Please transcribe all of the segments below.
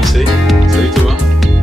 commencer. Salut Thomas,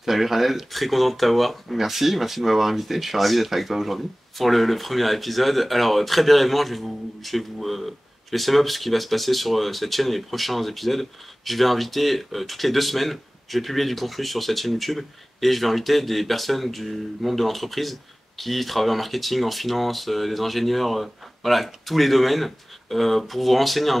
Salut Khaled, très content de t'avoir merci, merci de m'avoir invité, je suis ravi d'être avec toi aujourd'hui. pour le, le premier épisode. Alors euh, très brièvement, je vais vous, je vais vous, euh, je vais sum up ce qui va se passer sur euh, cette chaîne et les prochains épisodes. Je vais inviter euh, toutes les deux semaines, je vais publier du contenu sur cette chaîne YouTube et je vais inviter des personnes du monde de l'entreprise qui travaillent en marketing, en finance, des ingénieurs, voilà, tous les domaines, pour vous renseigner un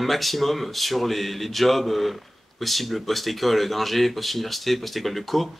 maximum sur les, les jobs possibles post-école d'ingé, post-université, post-école de co.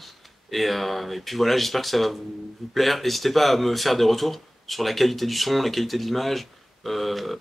Et, euh, puis voilà, j'espère que ça va vous, plaire. N'hésitez pas à me faire des retours sur la qualité du son, la qualité de l'image, euh,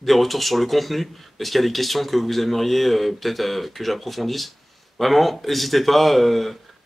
des retours sur le contenu. Est-ce qu'il y a des questions que vous aimeriez euh, peut-être que j'approfondisse? Vraiment, n'hésitez pas,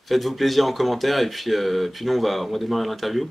faites-vous plaisir en commentaire et puis, puis nous on va, on va démarrer l'interview.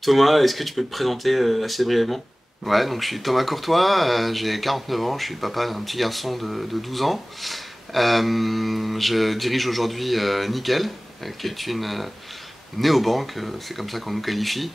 Thomas, est-ce que tu peux te présenter assez brièvement? Ouais, donc je suis Thomas Courtois, j'ai 49 ans, je suis le papa d'un petit garçon de 12 ans. Euh, je dirige aujourd'hui euh, Nickel, euh, qui est une néobanque, c'est comme ça qu'on nous qualifie,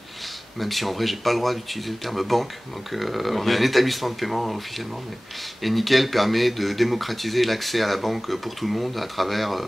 même si en vrai j'ai pas le droit d'utiliser le terme banque, donc euh, on est un établissement de paiement officiellement. Mais... Et Nickel permet de démocratiser l'accès à la banque pour tout le monde à travers euh,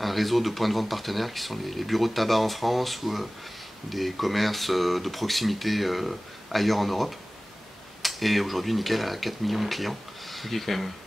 un réseau de points de vente partenaires qui sont les, les bureaux de tabac en France ou euh, des commerces de proximité ailleurs en Europe. Et aujourd'hui, Nickel a 4 millions de clients. Ok, quand même.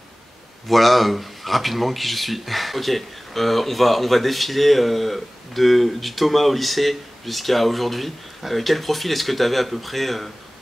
Voilà euh, rapidement qui je suis. Ok, euh, on, va, on va défiler euh, de, du Thomas au lycée jusqu'à aujourd'hui. Quel profil est-ce que tu avais à peu près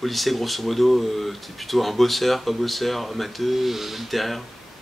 au lycée, grosso modo euh, T'es plutôt un bosseur, pas bosseur, matheux, littéraire?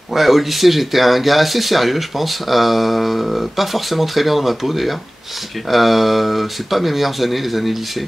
Ouais, au lycée, j'étais un gars assez sérieux, je pense. Pas forcément très bien dans ma peau d'ailleurs. Ok. Euh, c'est pas mes meilleures années, les années lycée.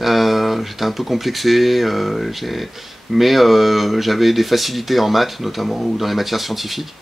J'étais un peu complexé, j'ai- mais euh, j'avais des facilités en maths notamment ou dans les matières scientifiques,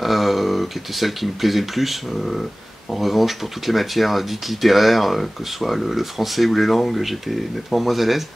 euh, qui étaient celles qui me plaisaient le plus. Euh, en revanche, pour toutes les matières dites littéraires, que ce soit le, le français ou les langues, j'étais nettement moins à l'aise.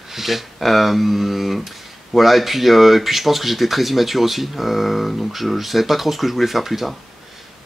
Voilà, et puis, et puis je pense que j'étais très immature aussi, donc je ne savais pas trop ce que je voulais faire plus tard.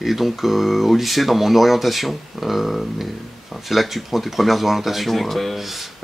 Et donc au lycée, dans mon orientation, mais c'est là que tu prends tes premières orientations. Exact,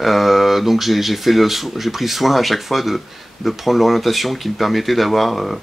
euh, donc j'ai fait le j'ai pris soin à chaque fois de, de prendre l'orientation qui me permettait d'avoir euh,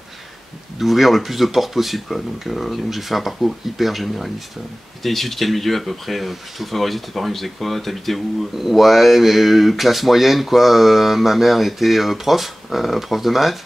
d'ouvrir le plus de portes possible. Quoi. Donc, euh, donc j'ai fait un parcours hyper généraliste. T'es issu de quel milieu à peu près Plutôt favorisé? Tes parents ils faisaient quoi? T'habitais où Ouais, mais classe moyenne, quoi. Ma mère était prof, prof de maths.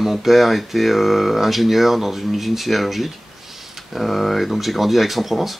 Mon père était ingénieur dans une usine sidérurgique. Et donc j'ai grandi à Aix-en-Provence.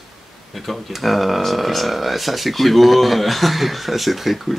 D'accord, ok. Euh, C'est cool, ça. ça c'est C'est cool. beau. euh, ça c'est très cool.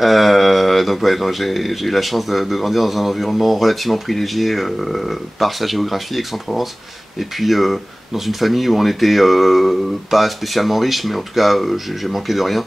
Euh, donc ouais, j'ai eu la chance de, de grandir dans un environnement relativement privilégié euh, par sa géographie, Aix-en-Provence. Et puis dans une famille où on n'était pas spécialement riche, mais en tout cas j'ai manqué de rien.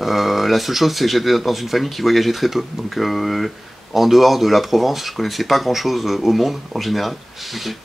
Euh, la seule chose, c'est que j'étais dans une famille qui voyageait très peu. Donc, euh, en dehors de la Provence, je connaissais pas grand-chose euh, au monde en général.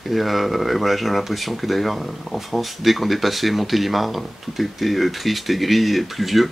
Et, euh, et voilà, j'avais l'impression que d'ailleurs, euh, en France, dès qu'on dépassait Montélimar, tout était triste et gris et pluvieux.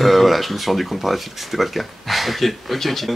Euh, voilà, je me suis rendu compte par la suite que c'était pas le cas. Ok, ok, ok.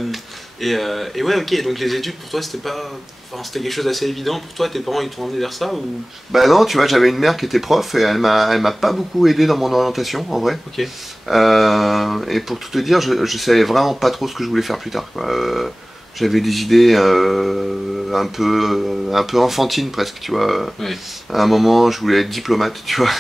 Et, euh, et ouais, ok, donc les études pour toi c'était pas. Enfin, c'était quelque chose d'assez évident pour toi, tes parents ils t'ont emmené vers ça ou? Bah non, tu vois, j'avais une mère qui était prof et elle m'a, elle m'a pas beaucoup aidé dans mon orientation, en vrai. Ok. Euh, et pour tout te dire, je, je savais vraiment pas trop ce que je voulais faire plus tard. quoi. Euh, j'avais des idées euh, un peu un peu enfantines presque, tu vois. Ouais. À un moment, je voulais être diplomate, tu vois.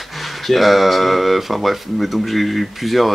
Enfin bref, mais donc j'ai eu plusieurs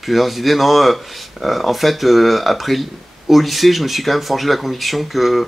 plusieurs idées. Non, en fait, après au lycée, je me suis quand même forgé la conviction que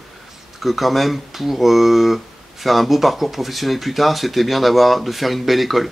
que quand même pour euh, faire un beau parcours professionnel plus tard, c'était bien d'avoir de faire une belle école.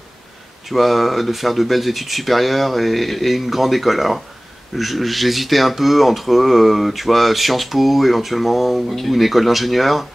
Tu vois, de faire de belles études supérieures et, et une grande école. Alors, j'hésitais un peu entre, euh, tu vois, Sciences Po éventuellement, ou une école d'ingénieur,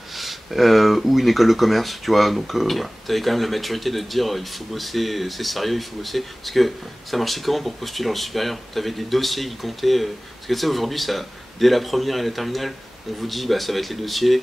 euh, ou une école de commerce, tu vois. Donc, euh, voilà. T'avais quand même la maturité de te dire euh, il faut bosser, c'est sérieux, il faut bosser. Parce que ça marchait comment pour postuler dans le supérieur? T'avais des dossiers qui comptaient. euh, Parce que tu sais, aujourd'hui, ça, dès la première et la terminale, on vous dit bah ça va être les dossiers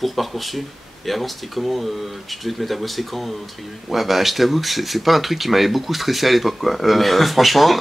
pour Parcoursup. Et avant, c'était comment euh, Tu devais te mettre à bosser quand, euh, entre guillemets? Ouais, bah, je t'avoue que c'est pas un truc qui m'avait beaucoup stressé à l'époque, quoi. Euh, franchement,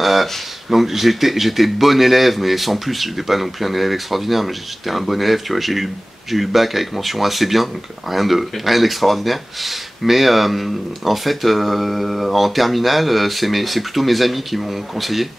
donc j'étais j'étais bon élève, mais sans plus. J'étais pas non plus un élève extraordinaire, mais j'étais un bon élève. Tu vois, j'ai eu eu le bac avec mention assez bien, donc rien de Ok. rien d'extraordinaire. Mais en fait, en terminale, c'est mes- c'est plutôt mes amis qui m'ont conseillé.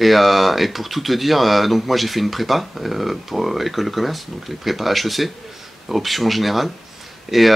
Euh, et pour tout te dire, euh, donc moi j'ai fait une prépa euh, pour école de commerce, donc les prépas HEC, option générale. Et,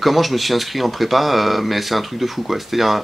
comment je me suis inscrit en prépa, mais c'est un truc de fou quoi. C'est-à-dire,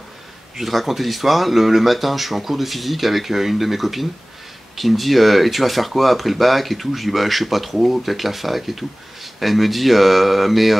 je vais te raconter l'histoire. Le, matin, je suis en cours de physique avec une de mes copines qui me dit Et tu vas faire quoi après le bac et tout? Je dis Bah, je sais pas trop, peut-être la fac et tout. Elle me dit Mais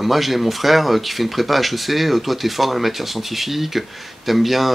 moi, j'ai mon frère qui fait une prépa HEC. Toi, t'es fort dans les matières scientifiques, t'aimes bien,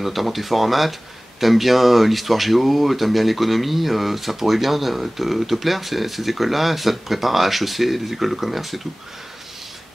notamment, t'es fort en maths. T'aimes bien euh, l'histoire géo, t'aimes bien l'économie, euh, ça pourrait bien euh, te, plaire ces, écoles-là, ça te prépare à HEC, des écoles de commerce et tout?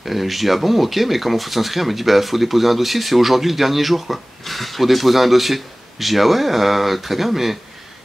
Je dis ah bon ok mais comment faut s'inscrire? Elle me dit bah faut déposer un dossier, c'est aujourd'hui le dernier jour quoi, pour déposer un dossier. Je dis ah ouais très bien mais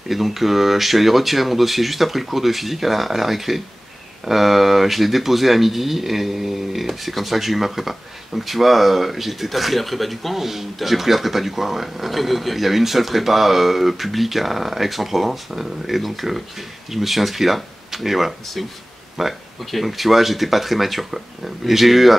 et donc je suis allé retirer mon dossier juste après le cours de physique à la récré. Euh, je l'ai déposé à midi et c'est comme ça que j'ai eu ma prépa. Donc tu vois euh, j'étais T'as pris la prépa du coin ou j'ai pris la prépa du coin, ouais. Il y avait une seule prépa euh, publique à, Aix-en-Provence, et donc je me suis inscrit là. Et voilà. C'est ouf. Ouais. Donc tu vois, j'étais pas très mature, quoi. Et j'ai eu,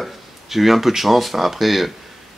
j'ai eu un peu de chance. Enfin après,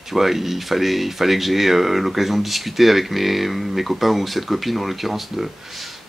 tu vois, il fallait, il fallait que j'ai l'occasion de discuter avec mes, mes copains ou cette copine en l'occurrence de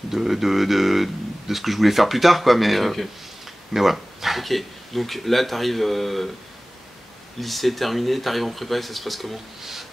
de, de, de, de ce que je voulais faire plus tard, quoi. Mais. Mais voilà. Ok, donc là t'arrives euh, lycée terminé, t'arrives en prépa et ça se passe comment?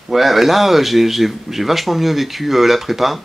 Ouais, bah là, euh, j'ai vachement mieux vécu euh, la prépa.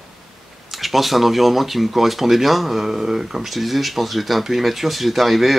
Je pense que c'est un environnement qui me correspondait bien. euh, comme je te disais, je pense que j'étais un peu immature. Si j'étais arrivé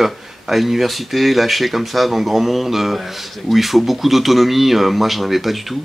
à l'université, lâché comme ça, dans le grand monde, Ouais, où il faut beaucoup d'autonomie, moi j'en avais pas du tout.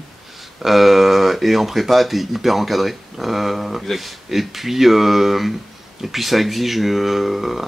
Et en prépa, t'es hyper encadré. Exact. et, puis, et puis ça exige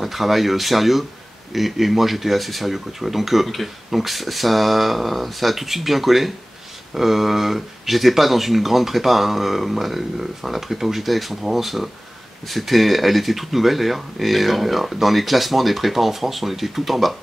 un travail sérieux. Et, et moi j'étais assez sérieux, quoi, tu vois. Donc, euh, donc ça, ça, a tout de suite bien collé. Euh, j'étais pas dans une grande prépa. hein, euh, moi, enfin, la prépa où j'étais avec Aix-en-Provence, euh, c'était, elle était toute nouvelle d'ailleurs. Et dans les classements des prépas en France, on était tout en bas.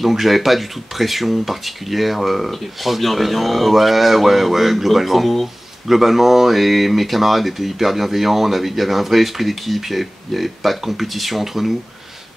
Donc j'avais pas du tout de pression particulière. euh, Ok. Prof bienveillant. Ouais, ouais, ouais, globalement. globalement, et mes camarades étaient hyper bienveillants. On avait, il y avait un vrai esprit d'équipe. Il n'y avait pas de compétition entre nous.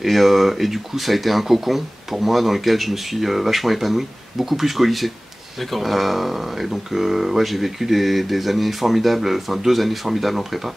Et, euh, et du coup, ça a été un cocon pour moi dans lequel je me suis euh, vachement épanoui, beaucoup plus qu'au lycée. D'accord. Euh, et donc, ouais, j'ai vécu des, des années formidables, enfin deux années formidables en prépa.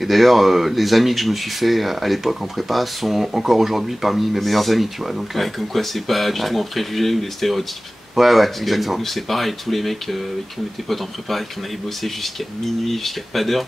Et d'ailleurs, les amis que je me suis fait à, l'époque en prépa sont encore aujourd'hui parmi mes meilleurs amis, tu vois. Donc, Ouais, comme quoi c'est pas du Ouais. tout un préjugé ou des stéréotypes. ouais, ouais, Parce exactement. Nous c'est pareil, tous les mecs avec qui on était potes en prépa et qu'on avait bossé jusqu'à minuit, jusqu'à pas d'heure,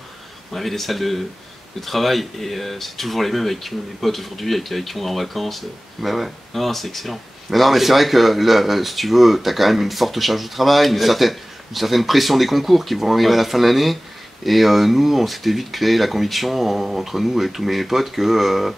on avait des salles de, de travail et euh, c'est toujours les mêmes avec qui on est potes aujourd'hui, avec, avec qui on va en vacances. Bah ouais. Non, c'est excellent. Mais non, mais c'est vrai que euh, si tu veux, tu as quand même une forte charge de travail, une certaine, une certaine pression des concours qui vont arriver Ouais. à la fin de l'année. Et euh, nous, on s'était vite créé la conviction en- entre nous et tous mes potes que, euh,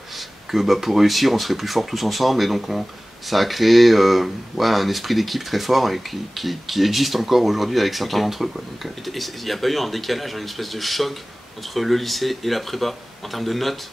que bah, pour réussir, on serait plus forts tous ensemble. Et donc, on, ça a créé euh, ouais, un esprit d'équipe très fort et qui, qui, qui existe encore aujourd'hui avec certains d'entre eux. Quoi. Donc, euh, il n'y a pas eu un décalage, une espèce de choc entre le lycée et la prépa en termes de notes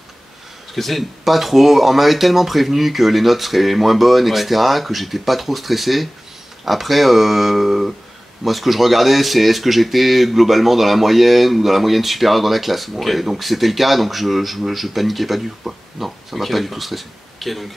Parce que c'est. Pas trop. On m'avait tellement prévenu que les notes seraient moins bonnes, Ouais. etc., que j'étais pas trop stressé. Après, euh, moi, ce que je regardais, c'est est-ce que j'étais globalement dans la moyenne ou dans la moyenne supérieure dans la classe. Bon, Ok. et donc c'était le cas, donc je, je, je paniquais pas du tout. Quoi. Non, ça m'a pas du tout stressé. Ok, donc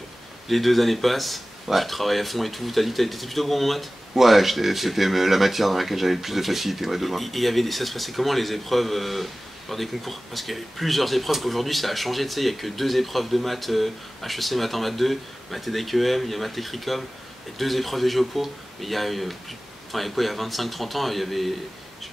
les deux années passent, Ouais. tu travailles à fond et tout, t'as dit que t'étais plutôt bon en maths? Ouais, c'était la matière dans laquelle j'avais le plus de facilité, ouais, de loin. Et il y avait des- ça se passait comment les épreuves euh, lors des concours Parce qu'il y avait plusieurs épreuves qu'aujourd'hui ça a changé, tu sais, il n'y a que deux épreuves de maths euh, HEC, maths 1, maths 2, maths et DQM, il y a maths et Cricom, il y a deux épreuves de géopo, mais il y a eu plus- enfin, il y a quoi, il y a 25-30 ans, il y avait.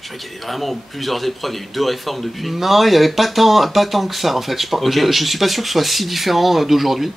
Je crois qu'il y avait vraiment plusieurs épreuves, il y a eu deux réformes depuis. Non, il n'y avait pas tant, pas tant que ça en fait. Je, pense- Ok. je, je suis pas sûr que ce soit si différent euh, d'aujourd'hui.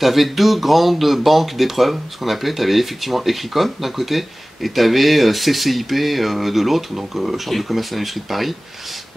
Tu avais deux grandes banques d'épreuves, ce qu'on appelait. Tu avais effectivement Ecricom d'un côté et tu avais CCIP euh, de l'autre, donc euh, Chambre de commerce et d'industrie de Paris.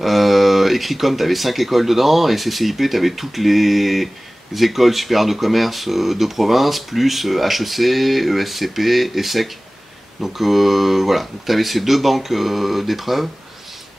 Euh, Ecricom, tu avais cinq écoles dedans et CCIP, tu avais toutes les écoles supérieures de commerce euh, de province, plus euh, HEC, ESCP, ESSEC. Donc euh, voilà, tu avais ces deux banques euh, d'épreuves.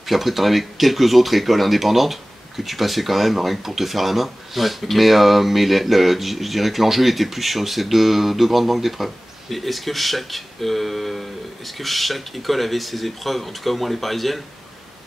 Puis après, tu en avais quelques autres écoles indépendantes que tu passais quand même, rien que pour te faire la main. Ouais. Mais, euh, mais le- le- je dirais que l'enjeu était plus sur ces deux, deux grandes banques d'épreuves. Est-ce que chaque euh, est-ce que chaque école avait ses épreuves, en tout cas au moins les parisiennes,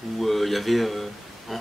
où euh, il y avait euh,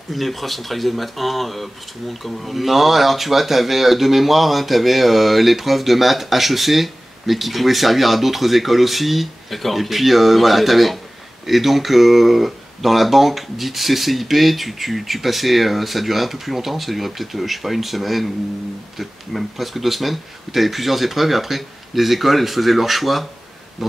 une épreuve centralisée de maths 1 euh, pour tout le monde comme aujourd'hui? Non, alors tu vois, tu avais de mémoire, tu avais l'épreuve de maths HEC, mais qui pouvait servir à d'autres écoles aussi. D'accord. Et puis, euh, voilà, t'avais- d'accord. Et donc, euh, dans la banque dite CCIP, tu, tu, tu passais, euh, ça durait un peu plus longtemps, ça durait peut-être, euh, je sais pas, une semaine ou peut-être même presque deux semaines, où tu avais plusieurs épreuves et après, les écoles, elles faisaient leur choix dans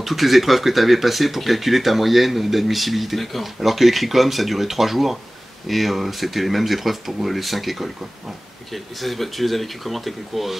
toutes les épreuves que tu avais passées pour calculer ta moyenne d'admissibilité. D'accord. Alors que Écricom, ça durait trois jours et euh, c'était les mêmes épreuves pour euh, les cinq écoles. Quoi. Voilà. Et ça, tu les as vécu comment tes concours euh,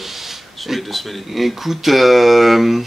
sur les deux semaines et Écoute, euh,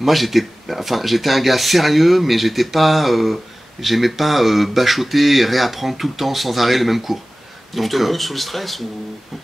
moi j'étais, enfin j'étais un gars sérieux, mais j'étais pas, j'aimais pas bachoter et réapprendre tout le temps sans arrêt le même cours. Donc, plutôt euh, bon sous le stress ou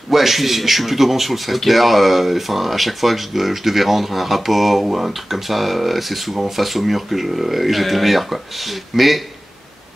Ouais, je suis, je suis plutôt bon sur le stress. Ok. D'ailleurs, euh, à chaque fois que je, de- je devais rendre un rapport ou un truc comme ça, euh, c'est souvent face au mur que j'étais Ouais, meilleur. Quoi. Ouais. Mais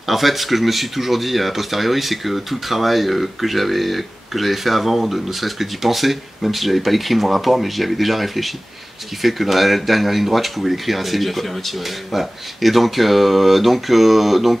en fait, ce que je me suis toujours dit a posteriori, c'est que tout le travail que j'avais que j'avais fait avant, de ne serait-ce que d'y penser, même si j'avais pas écrit mon rapport, mais j'y avais déjà réfléchi. Ce qui fait que dans la dernière ligne droite, je pouvais l'écrire assez vite. quoi. moitié, ouais. Voilà. Et donc, euh, donc, euh, donc,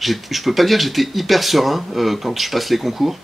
je peux pas dire que j'étais hyper serein euh, quand je passe les concours,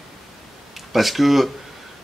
parce que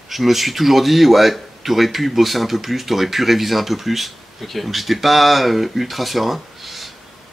je me suis toujours dit, ouais, t'aurais pu bosser un peu plus, t'aurais pu réviser un peu plus. Donc j'étais pas euh, ultra serein.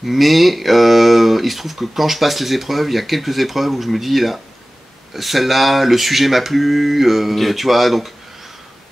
Mais euh, il se trouve que quand je passe les épreuves, il y a quelques épreuves où je me dis, là, celle-là, le sujet m'a plu, tu vois, donc.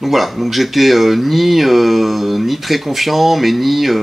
Donc voilà, donc j'étais euh, ni, euh, ni très confiant, mais ni, euh,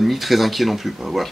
ni très inquiet non plus. Voilà.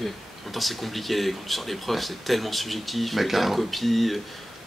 Temps, c'est compliqué. Quand tu sors l'épreuve, c'est tellement subjectif. Bah, la copie, euh,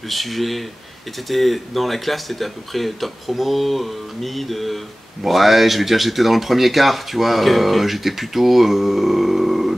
le sujet. Et t'étais dans la classe, t'étais à peu près top promo, euh, mid. euh, Ouais, je vais dire, j'étais dans le premier quart, tu vois. Euh. J'étais plutôt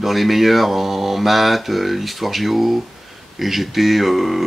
dans les meilleurs en maths, histoire géo, et j'étais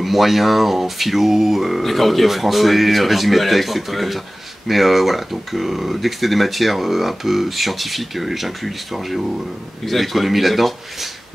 moyen en philo, ouais. français, Ouais, ouais, résumé de texte, et trucs ouais, comme ouais. ça. Mais euh, voilà, donc euh, dès que c'était des matières euh, un peu scientifiques, j'inclus l'histoire géo, l'économie ouais, là-dedans.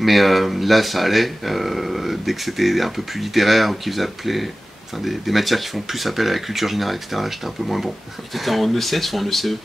Mais euh, là, ça allait. euh, dès que c'était un peu plus littéraire ou qu'ils appelaient, enfin des, des matières qui font plus appel à la culture générale, etc., j'étais un peu moins bon. Et t'étais en ECS ou en E ECE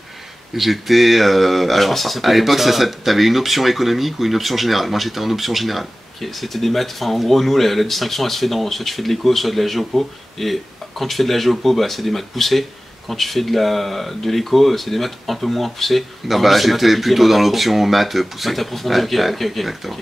J'étais. euh, alors, à l'époque, ça, ça. tu avais une option économique ou une option générale. Moi, j'étais en option générale. C'était des maths, enfin en gros nous la, la distinction elle se fait dans soit tu fais de l'éco soit de la géopo et quand tu fais de la géopo bah, c'est des maths poussées quand tu fais de la de l'éco c'est des maths un peu moins poussées Non, bah, j'étais plutôt dans l'option maths poussée. maths approfondies ok ok ok, exactement.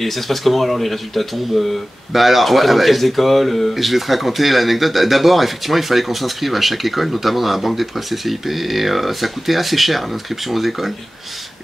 et ça se passe comment alors les résultats tombent euh, Bah alors, ouais, présentes ouais, quelles écoles euh, je vais te raconter l'anecdote. D'abord, effectivement, il fallait qu'on s'inscrive à chaque école, notamment dans la banque d'épreuves CCIP, et euh, ça coûtait assez cher l'inscription aux écoles.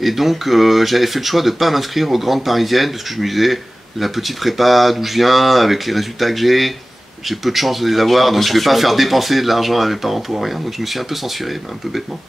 Et donc, euh, j'avais fait le choix de ne pas m'inscrire aux grandes parisiennes, parce que je me disais, la petite prépa d'où je viens, avec les résultats que j'ai, j'ai peu de chances de les avoir, donc je vais pas faire dépenser de l'argent à mes parents pour rien. Donc je me suis un peu censuré, un peu bêtement.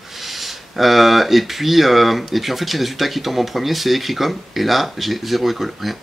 Euh, et, puis, euh, et puis en fait, les résultats qui tombent en premier, c'est Écricom, et là, j'ai zéro école, rien.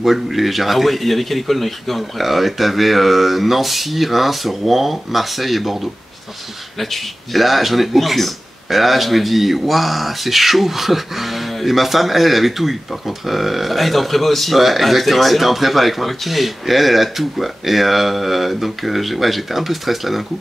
Walou, j'ai j'ai ah raté. ouais il y avait quelle école dans même après? Euh, et t'avais Nancy, Reims, Rouen, Marseille et Bordeaux. Là tu Et là, j'en ai aucune. Et là, je me dis, waouh, c'est chaud. Et ma femme, elle, elle avait tout eu, par contre. euh, ah elle était en prépa aussi Ouais, Ah, exactement, elle était en prépa avec moi. Et elle, elle a tout, quoi. Et euh, donc, euh, ouais, j'étais un peu stress là d'un coup.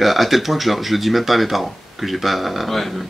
À tel point que je, leur- je le dis même pas à mes parents, que j'ai pas,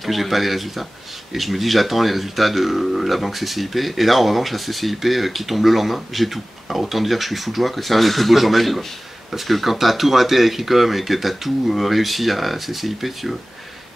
que j'ai ouais. pas les résultats. Et je me dis, j'attends les résultats de la banque CCIP. Et là, en revanche, la CCIP qui tombe le lendemain, j'ai tout. Alors autant dire que je suis fou de joie, que c'est un des plus beaux jours de ma vie, quoi. Parce que quand t'as tout raté à Écricom et que t'as tout réussi à CCIP, tu veux,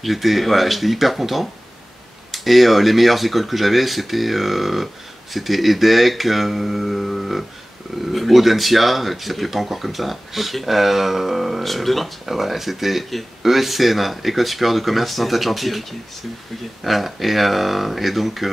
j'étais voilà, j'étais hyper content. Et euh, les meilleures écoles que j'avais, c'était euh, c'était EDEC, euh, euh. Audencia, qui s'appelait pas encore comme ça. ok Sud de Nantes Voilà, c'était ESCNA, École supérieure de commerce Nantes Atlantique. ok ok, c'est ouf ok Voilà, et, et donc,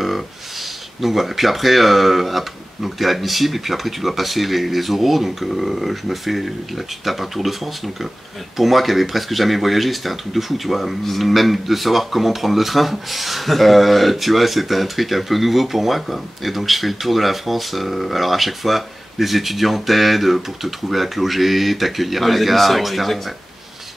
donc voilà. Et puis après, ap- donc tu es admissible, et puis après tu dois passer les, les oraux. Donc euh, je me fais, là tu tapes un tour de France. Donc euh, Ouais. pour moi qui avait presque jamais voyagé, c'était un truc de fou, tu vois. Même de savoir comment prendre le train, euh, tu vois, c'était un truc un peu nouveau pour moi, quoi. Et donc je fais le tour de la France. alors à chaque fois, les étudiants t'aident pour te trouver à te loger, t'accueillir Ouais, à la gare, etc. ouais.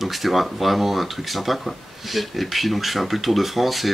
Donc c'était vra- vraiment un truc sympa, quoi. Et puis donc je fais un peu le tour de France et,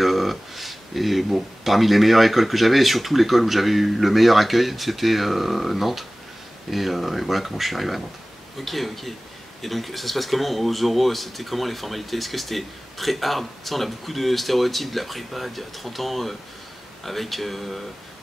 et bon, parmi les meilleures écoles que j'avais et surtout l'école où j'avais eu le meilleur accueil, c'était euh, Nantes. Et, euh, et voilà comment je suis arrivé à Nantes. Ok, ok. Et donc, ça se passe comment aux oraux C'était comment les formalités? Est-ce que c'était très hard? Sais, on a beaucoup de stéréotypes de la prépa d'il y a 30 ans, euh, avec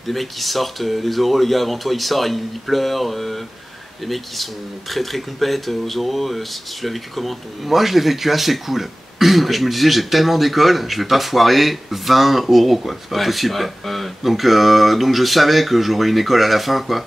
des mecs qui sortent des oraux, le gars avant toi il sort, il, il pleure, les mecs qui sont très très compètes aux oraux. tu l'as vécu comment ton... Moi je l'ai vécu assez cool. je me disais j'ai tellement d'écoles, je vais pas foirer 20 euros quoi, c'est pas Ouais, possible ouais, quoi. ouais, ouais. Donc, euh, donc je savais que j'aurais une école à la fin, quoi.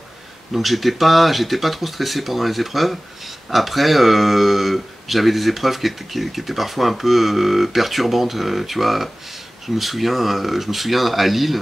Donc j'étais pas, j'étais pas trop stressé pendant les épreuves. Après, euh, j'avais des épreuves qui étaient, qui, qui étaient parfois un peu euh, perturbantes, tu vois. je me souviens, je me souviens à Lille,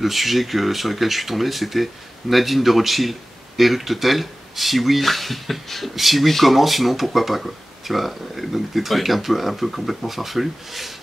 le sujet que, sur lequel je suis tombé, c'était Nadine de Rothschild éructe-t-elle Si oui, si oui, comment? Sinon, pourquoi pas quoi. Tu vois, donc des trucs Ouais. un peu, un peu complètement farfelus,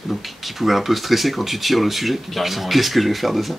donc qui pouvaient un peu stresser quand tu tires le sujet. Ouais. Qu'est-ce que je vais faire de ça?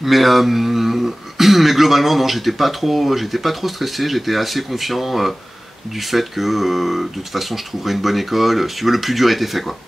Mais, euh, mais globalement, non, j'étais pas trop, j'étais pas trop stressé. J'étais assez confiant euh, du fait que euh, de toute façon, je trouverais une bonne école. Si tu veux, le plus dur était fait quoi.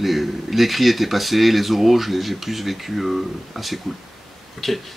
Les- L'écrit était passé, les oraux, je les- j'ai plus vécu euh, assez cool.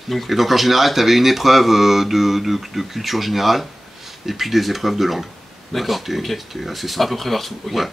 Donc, Et donc en général, tu avais une épreuve euh, de, de- de culture générale et puis des épreuves de langue. Ouais, D'accord, C'était assez à simple. peu près partout. Ok. Ouais.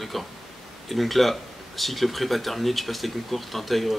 D'accord. Et donc là, cycle prépa terminé, tu passes tes concours, tu intègres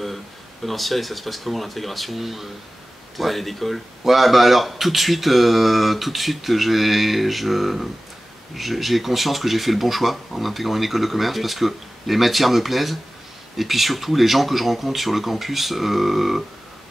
Audencia et ça se passe comment l'intégration euh, Tes Ouais. années d'école? Ouais, bah alors tout de suite, euh, tout de suite, j'ai conscience que j'ai fait le bon choix en intégrant une école de commerce parce que les matières me plaisent et puis surtout les gens que je rencontre sur le campus, euh,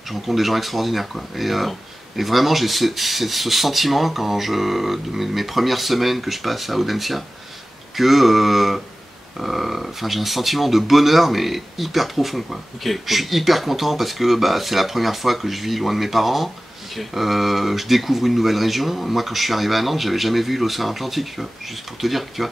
je rencontre des gens extraordinaires quoi. Et, euh. Et vraiment j'ai ce, sentiment quand je de mes, mes premières semaines que je passe à Audencia que euh, euh, j'ai un sentiment de bonheur mais hyper profond quoi. Je suis hyper content parce que bah, c'est la première fois que je vis loin de mes parents. Euh, je découvre une nouvelle région. Moi, quand je suis arrivé à Nantes, j'avais jamais vu l'océan Atlantique, tu vois, juste pour te dire, tu vois.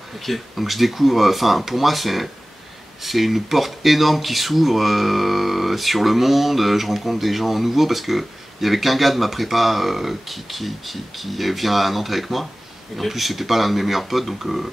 Donc je découvre, enfin, pour moi, c'est c'est une porte énorme qui s'ouvre sur le monde. Je rencontre des gens nouveaux parce que il y avait qu'un gars de ma prépa euh, qui, qui, qui, qui vient à Nantes avec moi. Et. En plus, c'était pas l'un de mes meilleurs potes, donc euh,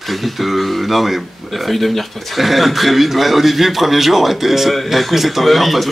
très vite, euh, non mais Il a euh, fallu devenir pote. très vite. Ouais, au début, le premier jour, ouais, d'un coup, c'est ton Bah meilleur pote.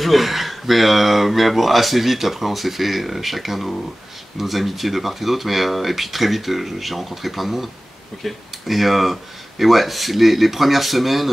Mais, euh, mais bon, assez vite, après, on s'est fait chacun nos, nos amitiés de part et d'autre. Et puis très vite, j'ai rencontré plein de monde. Et, et ouais, les, les premières semaines,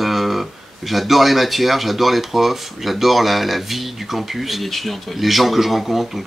j'adore les matières, j'adore les profs, j'adore la, la vie du campus, les étudiants, toi. les gens que je rencontre. Donc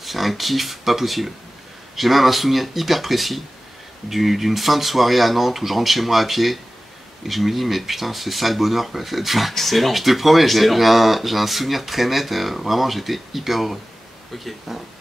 c'est un kiff pas possible. J'ai même un souvenir hyper précis du- d'une fin de soirée à Nantes où je rentre chez moi à pied. Et je me dis, mais putain, c'est ça le bonheur. Quoi. Excellent. je te promets, j'ai un, souvenir très net. euh, vraiment, j'étais hyper heureux. Ok.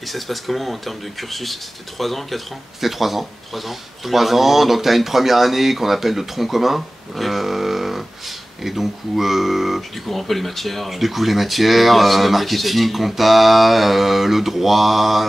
Et ça se passe comment en termes de cursus? C'était 3 ans, 4 ans? C'était trois ans. 3 ans Trois Première ans, année, donc tu as une première année qu'on appelle le tronc commun. Euh, et donc où euh, Tu découvres un peu les matières. je euh, découvre les matières, euh, marketing, compta, euh, le droit,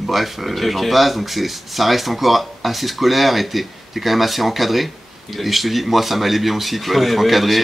bref, j'en passe. Donc c'est- ça reste encore assez scolaire et t'es es quand même assez encadré. Et je te dis, moi ça m'allait bien aussi, tu vois, Ouais, d'être ouais, encadré.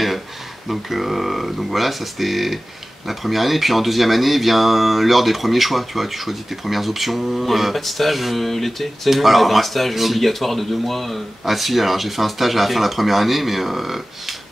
Euh, donc, euh, donc voilà, ça c'était la première année. Puis en deuxième année vient l'heure des premiers choix, tu vois, tu choisis tes premières options. Il n'y avait euh, pas de stage euh, l'été? Tu sais, nous, Alors, on avait un stage si. obligatoire de 2 mois. Ah si, alors j'ai fait un stage à la fin de la première année, mais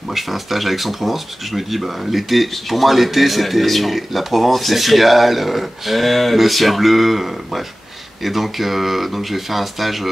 moi je fais un stage à Aix-en-Provence parce que je me dis, bah, l'été, C'est pour moi l'été c'était la Provence, C'est les cigales, le ciel bleu, bref. Et donc, donc je vais faire un stage.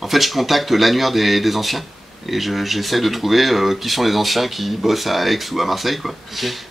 en fait, je contacte l'annuaire des, des anciens et je- j'essaie de trouver euh, qui sont les anciens qui bossent à Aix ou à Marseille, quoi.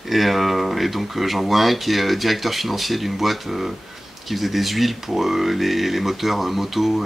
Et, euh, et donc euh, j'en vois un qui est directeur financier d'une boîte euh, qui faisait des huiles pour les, les moteurs moto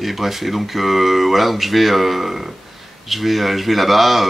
et, bref, et donc voilà, donc je vais, je vais, je vais là-bas.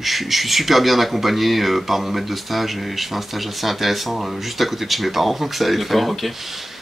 je, suis, je suis super bien accompagné par mon maître de stage et je fais un stage assez intéressant juste à côté de chez mes parents, donc ça allait très D'accord, bien. ok.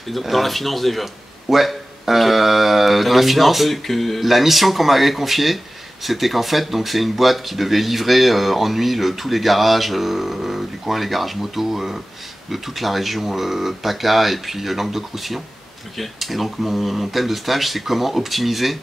Et donc, dans la finance déjà Ouais, euh, la finance, que... la mission qu'on m'avait confiée, c'était qu'en fait, donc c'est une boîte qui devait livrer euh, en huile tous les garages euh, du coin, les garages moto euh, de toute la région euh, PACA et puis euh, Languedoc-Roussillon. Et donc mon, mon thème de stage, c'est comment optimiser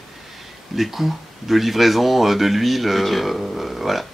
les coûts de livraison euh, de l'huile. euh, voilà.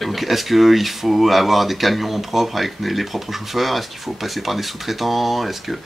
Donc est-ce qu'il faut avoir des camions propres avec les propres chauffeurs? Est-ce qu'il faut passer par des sous-traitants? Est-ce que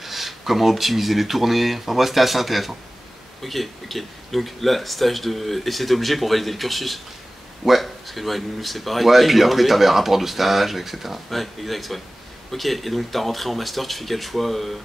comment optimiser les tournées? Enfin moi c'était assez intéressant. Ok, ok. Donc là, stage de... Et c'était obligé pour valider le cursus? Ouais, Parce que ouais, nous, c'est pareil. ouais. Et puis après enlevé. tu avais un rapport de stage, etc. Ouais, exact, ouais. Ok, et donc t'as rentré en master, tu fais quel choix euh,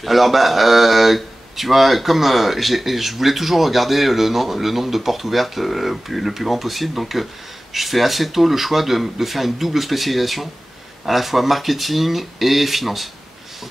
fais- Alors bah, euh, tu vois, comme euh, je voulais toujours regarder le, nom- le nombre de portes ouvertes euh, le plus, le plus grand possible, donc je fais assez tôt le choix de, de faire une double spécialisation, à la fois marketing et finance.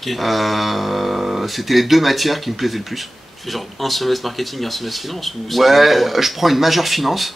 Euh, C'était les deux matières qui me plaisaient le plus. Tu fais genre un semestre marketing et un semestre finance ou Ouais, je prends une majeure finance,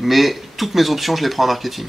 mais toutes mes options je les prends en marketing.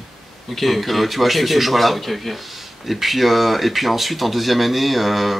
ok, Donc, euh, tu vois, je fais ce choix-là. Et puis, euh, et puis ensuite, en deuxième année, euh,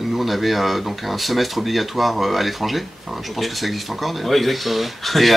nous, on avait euh, donc un semestre obligatoire à l'étranger. Enfin, je pense que ça existe encore d'ailleurs. Ouais, exact. ouais.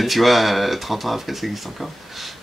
Et tu vois, euh, 30 ans après, ça existe encore.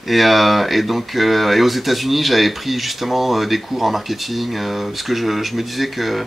Et, euh, et donc, euh, et aux États-Unis, j'avais pris justement euh, des cours en marketing parce que je, je me disais que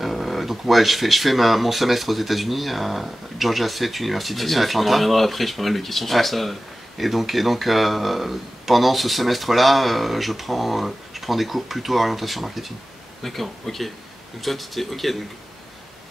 euh, donc ouais, je fais je fais ma- mon semestre aux États-Unis à Georgia State University Ouais, à ça, on en Atlanta. reviendra après, j'ai pas mal de questions sur ça. Et donc et donc euh, pendant ce semestre-là, euh, je prends je prends des cours plutôt orientation marketing. D'accord, ok. Donc toi, tu étais. Ok, donc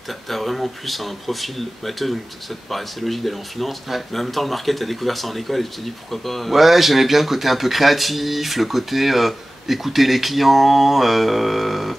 t'as as vraiment plus un profil matheux, donc ça te paraissait logique d'aller en finance. Ouais. Mais en même temps, le market, t'as découvert ça en école et tu t'es dit pourquoi pas. euh, Ouais, j'aimais bien le côté un peu créatif, le côté euh, écouter les clients, euh,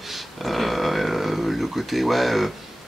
le côté ouais,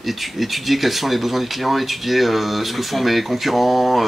étu- étudier quels sont les besoins du client, étudier ce que font mes concurrents,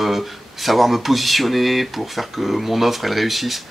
savoir me positionner pour faire que mon offre elle réussisse.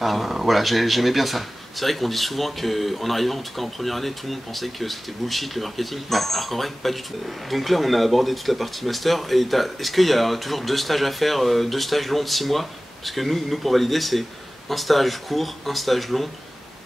Enfin, voilà, j'ai- j'aimais bien ça. C'est vrai qu'on dit souvent que en arrivant, en tout cas en première année, tout le monde pensait que c'était bullshit le marketing, Ouais. alors qu'en vrai, pas du tout. Donc là, on a abordé toute la partie master. Et t'as- est-ce qu'il y a toujours deux stages à faire, euh, deux stages longs de six mois? Parce que nous, nous, pour valider, c'est un stage court, un stage long,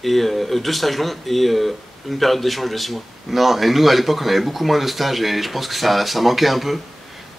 et euh, euh, deux stages longs et euh, une période d'échange de six mois. Non, et nous à l'époque on avait beaucoup moins de stages et je pense que ça, ça manquait un peu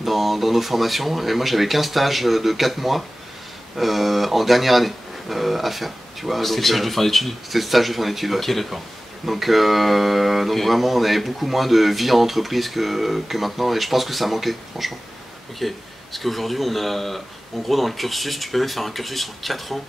dans, dans nos formations. Et moi j'avais qu'un stage de 4 mois euh, en dernière année euh, à faire. Tu vois, C'était le stage euh, de fin d'études C'était le stage de fin d'études, ouais. Ok, d'accord. Donc, euh, donc vraiment, on avait beaucoup moins de vie en entreprise que, que maintenant, et je pense que ça manquait, franchement. Ok. Parce qu'aujourd'hui, on a. En gros, dans le cursus, tu peux même faire un cursus en 4 ans.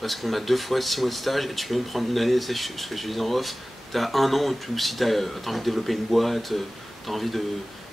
Parce qu'on a deux fois 6 mois de stage et tu peux même prendre une année, c'est ce que je disais en off. Tu as un an, et puis si tu as, envie de développer une boîte, tu as envie de,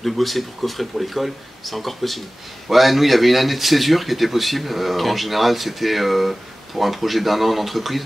de bosser pour coffrer pour l'école, c'est encore possible. Ouais, nous, il y avait une année de césure qui était possible. Euh. En général, c'était euh, pour un projet d'un an d'entreprise,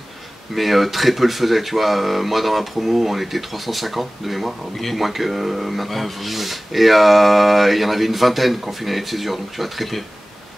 mais euh, très peu le faisaient. Tu vois, Euh, moi, dans ma promo, on était 350 de mémoire, alors Ok. beaucoup moins que euh, maintenant. ouais. Et euh, il y en avait une vingtaine qui ont fait une année de césure, donc tu vois, très peu.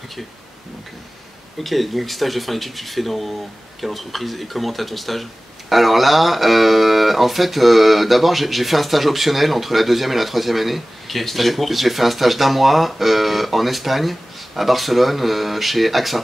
Ok. Donc, euh, Ok, donc stage de fin d'études, tu le fais dans quelle entreprise et comment tu as ton stage? Alors là, euh, en fait, euh, d'abord, j'ai fait un stage optionnel entre la deuxième et la troisième année. J'ai fait un stage d'un mois euh, en Espagne, à Barcelone, euh, chez AXA.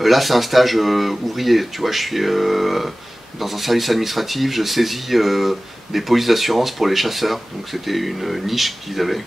Euh, là, c'est un stage euh, ouvrier, tu vois, je suis euh, dans un service administratif, je saisis euh, des polices d'assurance pour les chasseurs, donc c'était une niche qu'ils avaient.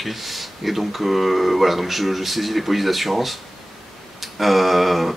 Et donc euh, voilà, donc je, je saisis les polices d'assurance. Euh,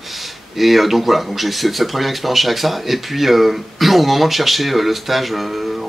et donc voilà, donc j'ai ce- cette première expérience chez AXA. Et puis au moment de chercher le stage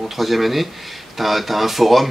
en troisième année, tu as, un forum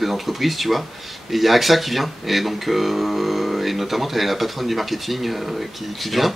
des entreprises, tu vois. Et il y a AXA qui vient. Et donc euh, et notamment tu la patronne du marketing euh, qui, qui vient.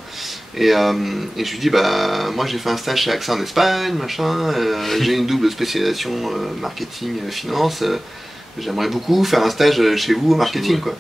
Et, euh, et je lui dis bah moi j'ai fait un stage chez AXA en Espagne, machin, j'ai une double spécialisation marketing finance. J'aimerais beaucoup faire un stage chez vous au marketing quoi.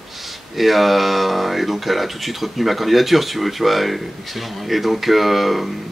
Et, et donc elle a tout de suite retenu ma candidature si tu veux, tu vois. Excellent. ouais. et donc,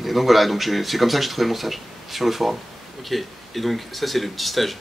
et donc voilà, donc c'est comme ça que j'ai trouvé mon stage sur le forum. Ok. Et donc ça c'est le petit stage.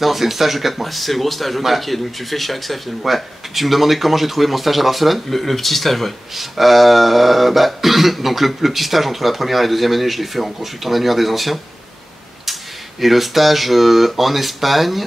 Non, c'est le stage de 4 mois. Ah c'est le gros stage, ok, Ouais. Donc tu le fais chez AXA finalement. Ouais. Tu me demandais comment j'ai trouvé mon stage à Barcelone Le, le petit stage, ouais. Euh, bah, Donc le, le petit stage entre la première et la deuxième année, je l'ai fait en consultant l'annuaire des anciens. Et le stage euh, en Espagne,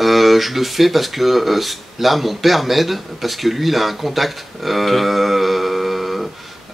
euh, je le fais parce que là, mon père m'aide, parce que lui, il a un contact,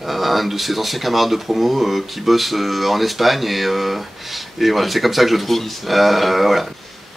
un de ses anciens camarades de promo qui bosse en Espagne, et, et voilà, c'est comme ça que je trouve. fils, voilà.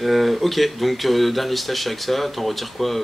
Euh, ok, donc euh, dernier stage chez AXA, t'en retires quoi euh,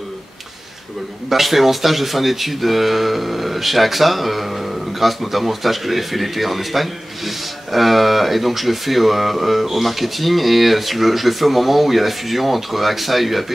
globalement? Bah, je fais mon stage de fin d'études chez AXA, grâce notamment au stage que j'avais fait l'été en Espagne. Et donc je le fais au, au marketing et je le, je le fais au moment où il y a la fusion entre AXA et UAP.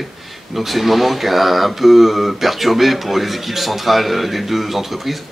Donc c'est le moment qui a un peu perturbé pour les équipes centrales des deux entreprises.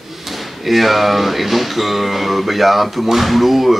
Et, et donc bah, il y a un peu moins de boulot.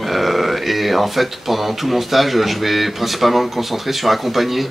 Euh, et en fait pendant tout mon stage je vais principalement me concentrer sur accompagner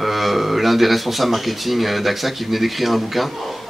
euh, l'un des responsables marketing euh, d'AXA qui venait d'écrire un bouquin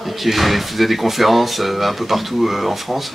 et qui faisait des conférences un peu partout en France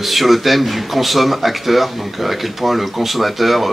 sur le thème du consomme acteur, donc à quel point le consommateur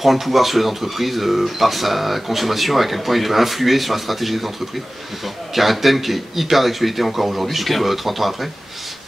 prend le pouvoir sur les entreprises euh, par sa consommation, à quel point il peut influer sur la stratégie des entreprises, qui est un thème qui est hyper d'actualité encore aujourd'hui, je trouve, euh, 30 ans après.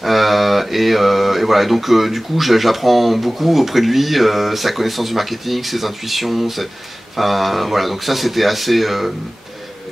Euh, et, euh, et voilà, donc euh, du coup j'apprends beaucoup auprès de lui, euh, sa connaissance du marketing, ses intuitions, ses- enfin voilà, donc ça c'était assez, euh,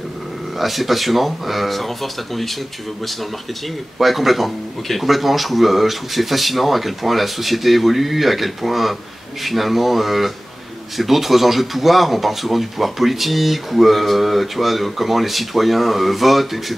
euh, assez passionnant. Euh, Ça renforce ta conviction que tu veux bosser dans le marketing ouais, complètement. ou- Ok. Complètement, je trouve, euh, je trouve que c'est fascinant à quel point la société évolue, à quel point finalement, euh, c'est d'autres enjeux de pouvoir. On parle souvent du pouvoir politique ou euh, tu vois, de comment les citoyens euh, votent, etc.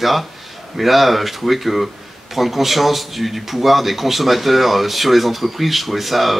Mais là, je trouvais que prendre conscience du, pouvoir des consommateurs sur les entreprises, je trouvais ça,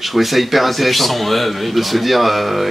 je trouvais ça hyper intéressant de se dire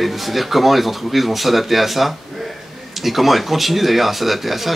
et de se dire comment les entreprises vont s'adapter à ça et comment elles continuent d'ailleurs à s'adapter à ça.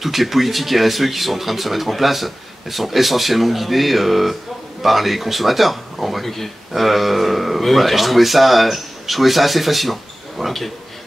toutes les politiques RSE qui sont en train de se mettre en place, elles sont essentiellement guidées par les consommateurs, en vrai. Euh, je, trouvais ça, je trouvais ça assez fascinant. Voilà.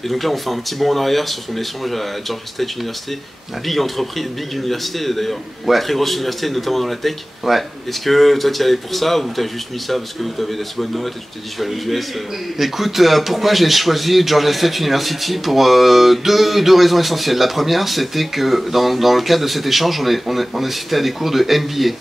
Et donc là, on fait un petit bond en arrière sur son échange à Georgia State University. Big entreprise, big université d'ailleurs. Très grosse université, notamment dans la tech. Ouais. Est-ce que toi, tu y allais pour ça ou tu as juste mis ça parce que tu avais des bonnes notes et tu t'es dit je vais aller aux US euh Écoute, euh, pourquoi j'ai choisi Georgia State University Pour deux, deux, raisons essentielles. La première, c'était que dans, dans, le cadre de cet échange, on, est, on, est, on assistait à des cours de MBA.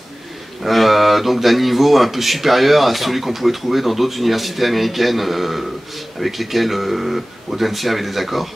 Euh, donc d'un niveau un peu supérieur à celui qu'on pouvait trouver dans d'autres universités américaines euh, avec lesquelles euh, avait des accords.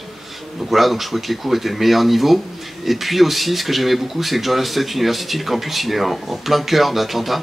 Donc voilà, donc je trouvais que les cours étaient le meilleur niveau. Et puis aussi, ce que j'aimais beaucoup, c'est que Georgia State University, le campus, il est en, plein cœur d'Atlanta,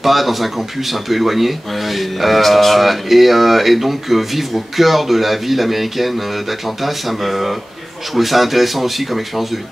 pas dans un campus un peu éloigné. Euh, et, donc vivre au cœur de la ville américaine d'Atlanta, ça me, je trouvais ça intéressant aussi comme expérience de vie.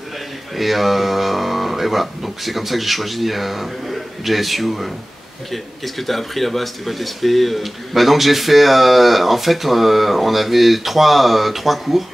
Et, et voilà, donc c'est comme ça que j'ai choisi JSU. Ok. Qu'est-ce que tu as appris là-bas? C'était quoi tes SP euh? Bah donc j'ai fait, euh, en fait, euh, on avait trois, trois cours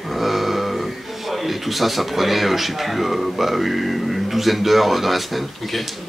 et tout ça, ça prenait, je sais plus, bah, une douzaine d'heures dans la semaine.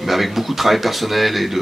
Mais avec beaucoup de travail personnel et de,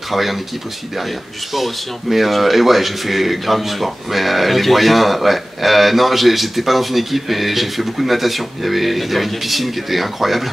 travail en équipe aussi derrière. Du sport aussi un peu. Mais et ouais, j'ai fait grave du sport. Mais les moyens, ouais. non, j'étais pas dans une équipe et j'ai fait beaucoup de natation. Il y avait, il y avait une piscine qui était incroyable.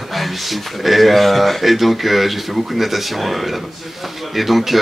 et, et, donc j'ai fait beaucoup de natation là-bas. Et donc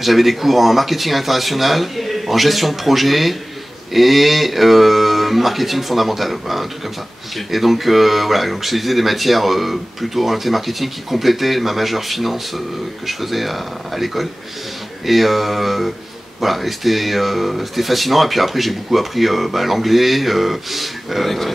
j'avais des cours en marketing international, en gestion de projet et euh, marketing fondamental, un truc comme ça. Et donc euh, voilà, donc je des matières euh, plutôt orientées marketing qui complétaient ma majeure finance que je faisais à, l'école. Et voilà, et c'était fascinant. Et puis après, j'ai beaucoup appris bah, l'anglais,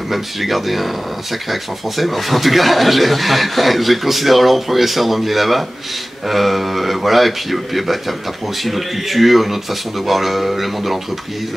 même si j'ai gardé un, sacré accent français, mais enfin, en tout cas, j'ai considérablement progressé en anglais là-bas. voilà, et puis, puis bah, tu apprends aussi une autre culture, une autre façon de voir le, le monde de l'entreprise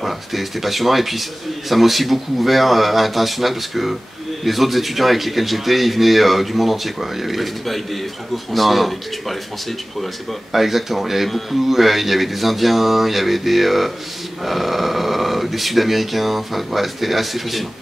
voilà, c'était passionnant. Et puis ça m'a aussi beaucoup ouvert euh, à l'international parce que les autres étudiants avec lesquels j'étais, ils venaient euh, du monde entier. Quoi. Il y avait... pas avec des franco-français avec qui tu parlais français et tu progressais pas. Ah, exactement. Il y avait beaucoup, euh, il y avait des Indiens, il y avait des, des Sud-Américains. Enfin, c'était assez fascinant.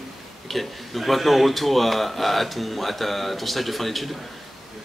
Ok. Donc maintenant, retour à, ton, à ta, ton stage de fin d'études.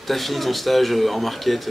Tu as fini ton stage en market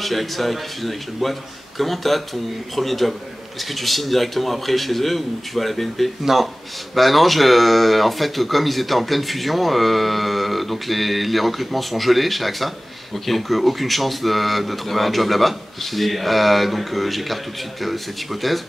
chez AXA qui fusionne avec une boîte. Comment tu as ton premier job? Est-ce que tu signes directement après chez eux ou tu vas à la BNP Non, bah non, je, en fait, comme ils étaient en pleine fusion, euh, donc les, recrutements sont gelés chez AXA. Donc euh, aucune chance de, trouver un job là-bas. Euh, donc j'écarte tout de suite cette hypothèse.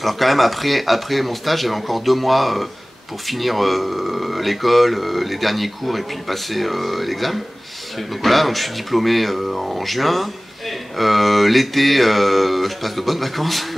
Alors quand même après, après mon stage, j'avais encore deux mois pour finir l'école, les derniers cours et puis passer l'examen. Donc voilà, donc je suis diplômé en juin. Euh, l'été, euh, je passe de bonnes vacances.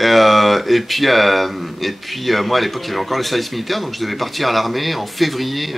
Euh, et puis, et puis moi, à l'époque, il y avait encore le service militaire, donc je devais partir à l'armée en février.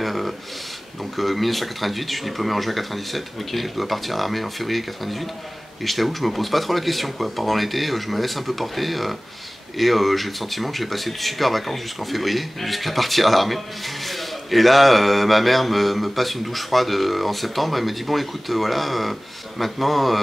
donc 1998, je suis diplômé en juin 97. je dois partir à l'armée en février 98. Et je t'avoue que je me pose pas trop la question. Quoi. Pendant l'été, je me laisse un peu porter. et j'ai le sentiment que j'ai passé de super vacances jusqu'en février, jusqu'à partir à l'armée. Et là, euh, ma mère me, passe une douche froide euh, en septembre. Elle me dit Bon, écoute, euh, voilà, maintenant,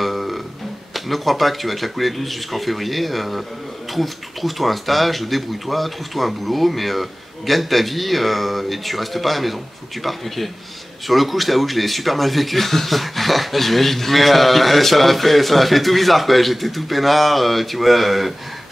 ne crois pas que tu vas te la couler douce jusqu'en février. Trouve-toi un stage, débrouille-toi, trouve-toi un boulot, mais gagne ta vie et tu restes pas à la maison. faut que tu partes. Sur le coup, je t'avoue que je l'ai super mal vécu. J'imagine. mais ça m'a fait, fait, tout bizarre, quoi. J'étais tout peinard, tu vois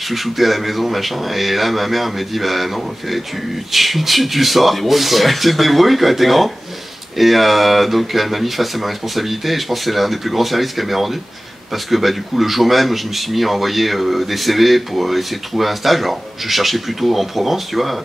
chouchouter à la maison, machin. Et là, ma mère me dit, bah non, tu, tu, tu, tu sors. tu te débrouilles, quoi, t'es grand. Et euh, donc, elle m'a mis face à ma responsabilité. Et je pense que c'est l'un des plus grands services qu'elle m'ait rendu. Parce que bah, du coup, le jour même, je me suis mis à envoyer euh, des CV pour essayer de trouver un stage. Alors, je cherchais plutôt en Provence, tu vois.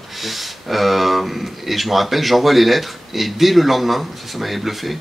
Euh, et je me rappelle, j'envoie les lettres. Et dès le lendemain, ça, ça m'avait bluffé,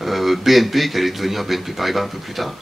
BNP, qui allait devenir BNP Paribas un peu plus tard,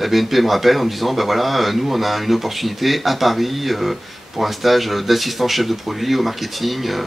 la BNP me rappelle en me disant, ben voilà, euh, nous on a une opportunité à Paris euh, pour un stage d'assistant chef de produit au marketing, euh,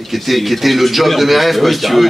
et qui était, qui était le job de mes rêves,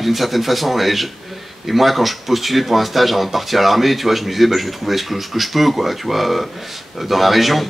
d'une certaine façon. Et Et moi, quand je postulais pour un stage avant de partir à l'armée, tu vois, je me disais, bah, je vais trouver ce que, ce que je peux, quoi, tu vois, euh, dans la région.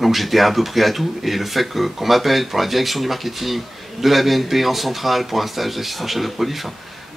Donc j'étais un peu prêt à tout. Et le fait qu'on m'appelle pour la direction du marketing de la BNP en centrale pour un stage d'assistant chef de produit,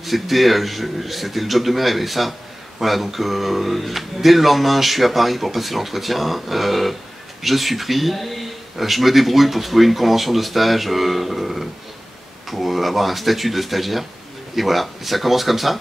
c'était, euh, c'était le job de mes rêves. Et ça, voilà, donc euh, dès le lendemain, je suis à Paris pour passer l'entretien. euh, je suis pris. Je me débrouille pour trouver une convention de stage euh, pour euh, avoir un statut de stagiaire. Et voilà, et ça commence comme ça.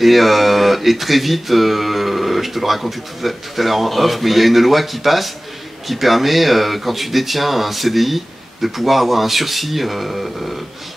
Et, euh, et très vite, euh, je te le racontais tout à, tout à l'heure en off, mais il y a une loi qui passe qui permet, euh, quand tu détiens un CDI, de pouvoir avoir un sursis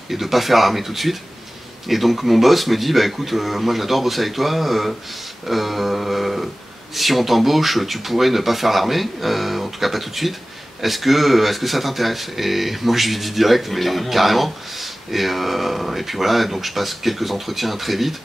et de ne pas faire l'armée tout de suite. Et donc mon boss me dit, bah écoute, moi j'adore bosser avec toi. si on t'embauche, tu pourrais ne pas faire l'armée, en tout cas pas tout de suite. Est-ce que, est-ce que ça t'intéresse? Et moi je lui dis direct, mais Carrément, carrément. Et, euh, et puis voilà, donc je passe quelques entretiens très vite.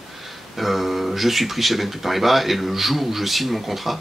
Euh, je suis pris chez BNP Paribas et le jour où je signe mon contrat,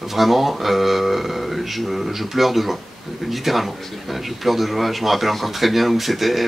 vraiment, euh, je, je pleure de joie, littéralement. Je pleure de joie, je me rappelle encore très bien où c'était.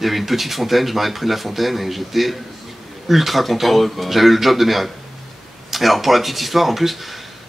Il y avait une petite fontaine, je m'arrête près de la fontaine et j'étais ultra content. J'avais le job de mes rêves. Et alors pour la petite histoire, en plus,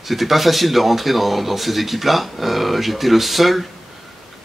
c'était pas facile de rentrer dans, dans ces équipes-là. Euh, J'étais le seul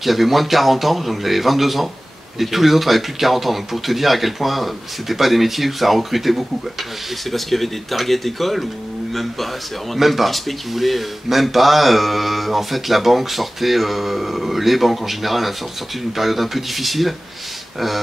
qui avait moins de 40 ans, donc j'avais 22 ans. Et tous les autres avaient plus de 40 ans. Donc pour te dire à quel point euh, c'était pas des métiers où ça recrutait beaucoup. Quoi. Ouais. Et c'est parce qu'il y avait des targets écoles ou même pas? C'est vraiment Même des pas. XP qui voulaient. euh, Même pas, euh, en fait la banque sortait, euh, les banques en général, sortaient d'une période un peu difficile,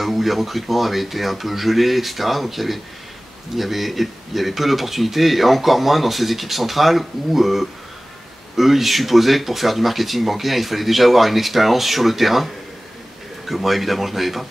où les recrutements avaient été un peu gelés, etc. Donc il y avait, il y avait, il y avait peu d'opportunités, et encore moins dans ces équipes centrales où eux, ils supposaient que pour faire du marketing bancaire, il fallait déjà avoir une expérience sur le terrain, que moi évidemment je n'avais pas.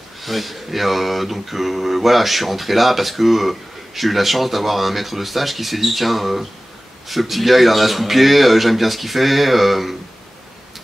Et euh, donc euh, voilà, je suis rentré là parce que euh, j'ai eu la chance d'avoir un maître de stage qui s'est dit tiens, ce petit gars il en a sous le pied, j'aime bien ce qu'il fait,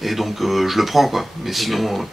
et donc je le prends quoi. Mais sinon,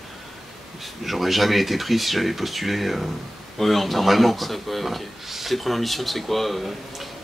j'aurais jamais été pris si j'avais postulé. Ouais, Normalement, quoi. ça, Voilà. Tes premières missions, c'est quoi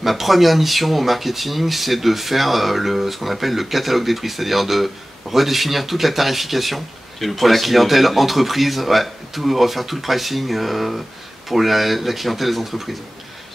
Ma première mission au marketing, c'est de faire le, ce qu'on appelle le catalogue des prix, c'est-à-dire de redéfinir toute la tarification le pour la clientèle euh, des- entreprise, ouais, tout, refaire tout le pricing euh, pour la, la clientèle des entreprises.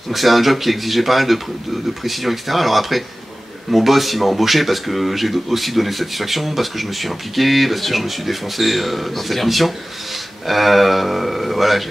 Donc c'est un job qui exigeait pas mal de, pr- de- de précision, etc. Alors après, mon boss il m'a embauché parce que j'ai aussi donné satisfaction, parce que je me suis impliqué, parce que je me suis défoncé euh, dans cette clair. mission. Euh, voilà, j'ai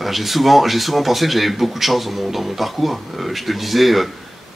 enfin, souvent, souvent pensé que j'avais beaucoup de chance dans mon, dans mon parcours. Euh, je te le disais,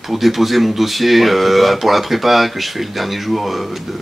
pour déposer mon dossier Pour la prépa. que je fais le dernier jour de,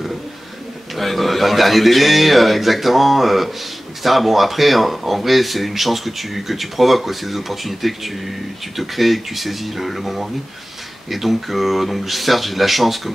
Ouais, euh, dans le de- dernier de- délai, de- euh, exactement, euh, etc. Bon, après, en, en vrai, c'est une chance que tu, que tu provoques, c'est des opportunités que tu, tu te crées et que tu saisis le, le moment venu. Et donc, euh, donc certes, j'ai de la chance que mon,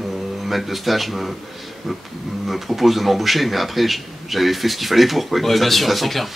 mon maître de stage me, me, me propose de m'embaucher, mais après, j'avais fait ce qu'il fallait pour, quoi, d'une Ouais, bien sûr, c'est clair.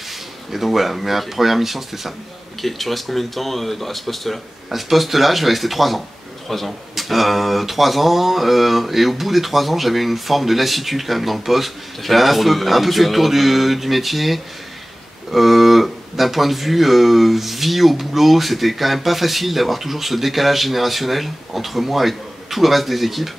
Et donc voilà, ma première mission, c'était ça. Ok, tu restes combien de temps à ce poste-là? À ce poste-là, je vais rester trois ans. Trois ans. Euh, trois ans, euh, et au bout des trois ans, j'avais une forme de lassitude quand même dans le poste. J'avais un peu, un fait le tour job, du, du métier. Euh, D'un point de vue euh, vie au boulot, c'était quand même pas facile d'avoir toujours ce décalage générationnel entre moi et tout le reste des équipes.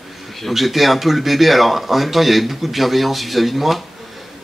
Donc j'étais un peu le bébé. Alors en même temps, il y avait beaucoup de bienveillance vis-à-vis de moi.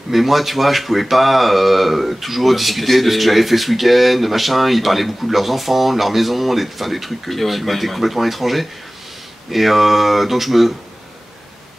Mais moi, tu vois, je pouvais pas euh, toujours discuter de ce que j'avais fait ce week-end, de machin. Ils parlaient beaucoup de leurs enfants, de leur maison, des, des trucs euh, ouais, qui m'étaient ouais. complètement étrangers. Et euh, donc je me,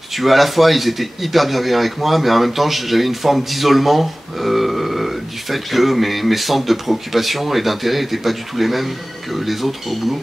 si tu veux, à la fois ils étaient hyper bienveillants avec moi, mais en même temps j'avais une forme d'isolement euh, du fait que mes, mes centres de préoccupation et d'intérêt n'étaient pas du tout les mêmes que les autres au boulot.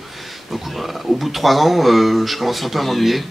Donc au bout de trois ans, euh, je commençais un peu à m'ennuyer.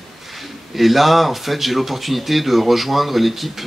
Et là, en fait, j'ai l'opportunité de rejoindre l'équipe.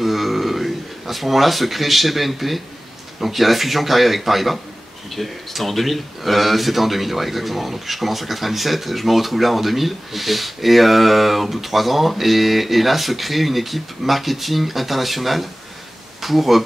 à ce moment-là, se crée chez BNP. Donc il y a la fusion qui arrive avec Paribas. C'était en 2000 Euh, C'était en 2000, ouais, exactement. Donc je commence en 97, je me retrouve là en 2000. Ok. Et euh, au bout de trois ans, et, et là se crée une équipe marketing internationale pour euh,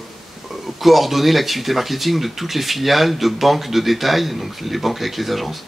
coordonner l'activité marketing de toutes les filiales de banques de détail, donc les banques avec les agences,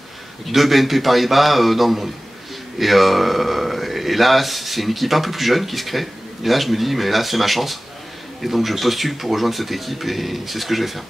de BNP Paribas dans le monde. Et, et là, c'est une équipe un peu plus jeune qui se crée. Et là, je me dis, mais là, c'est ma chance. Et donc, je postule pour rejoindre cette équipe et c'est ce que je vais faire.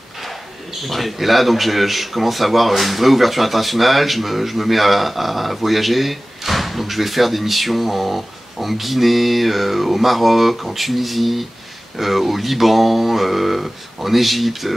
Et là, donc, je, je commence à avoir une vraie ouverture internationale. Je me, je me mets à, à voyager. Donc, je vais faire des missions en, en Guinée, euh, au Maroc, en Tunisie. euh, au Liban, euh, en Égypte.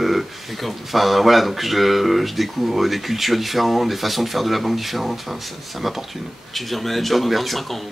D'accord. Enfin voilà, donc je, je découvre des cultures différentes, des façons de faire de la banque différentes. Enfin, ça, ça m'apporte une. Tu deviens manager à Bonne ouverture. 25 ans.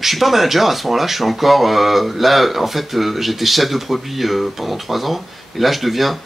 Je suis pas manager à ce moment-là, je suis encore là. En fait, j'étais chef de produit pendant trois ans, et là je deviens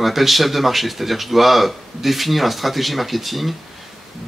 qu'on appelle chef de marché, c'est-à-dire que je dois euh, définir la stratégie marketing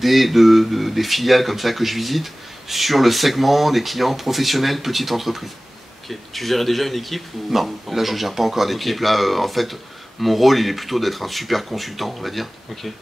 des, de- de- des filiales comme ça que je visite sur le segment des clients professionnels, petites entreprises. Tu gérais déjà une équipe ou Non, ou là je encore gère pas encore d'équipe. Là, euh, en fait, mon rôle il est plutôt d'être un super consultant, on va dire,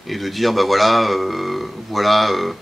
et de dire bah voilà, euh, voilà euh,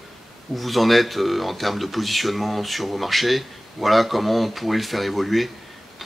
où vous en êtes en termes de positionnement sur vos marchés. Voilà comment on pourrait le faire évoluer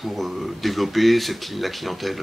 pour développer cette, la clientèle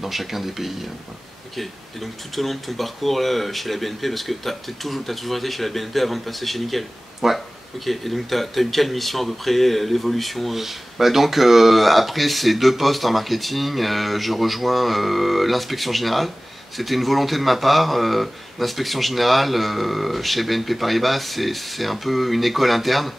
dans chacun des pays. euh, voilà. Ok. Et donc tout au long de ton parcours là, euh, chez la BNP, parce que tu as toujours, été chez la BNP avant de passer chez Nickel Ouais. Ok. Et donc tu as, eu quelle mission à peu près euh, L'évolution euh, Bah donc euh, après ces deux postes en marketing, euh, je rejoins l'inspection générale. C'était une volonté de ma part. l'inspection générale chez BNP Paribas, c'est un peu une école interne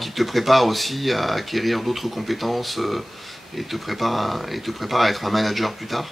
qui te prépare aussi à acquérir d'autres compétences et, te prépare à, et te prépare à être un manager plus tard.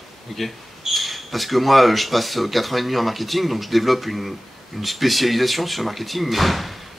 Parce que moi, je passe 4 ans et demi en marketing, donc je développe une, une spécialisation sur le marketing, mais,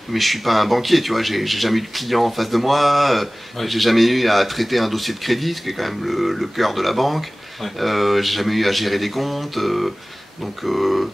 mais je suis pas un banquier, tu vois, j'ai jamais eu de client en face de moi, euh, Ouais. j'ai jamais eu à traiter un dossier de crédit, ce qui est quand même le, le cœur de la banque, Ouais. Euh, j'ai jamais eu à gérer des comptes, euh, donc euh,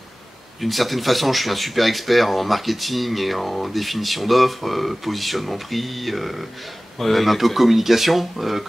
d'une certaine façon, je suis un super expert en marketing et en définition d'offres, positionnement prix, Ouais, même un peu communication euh,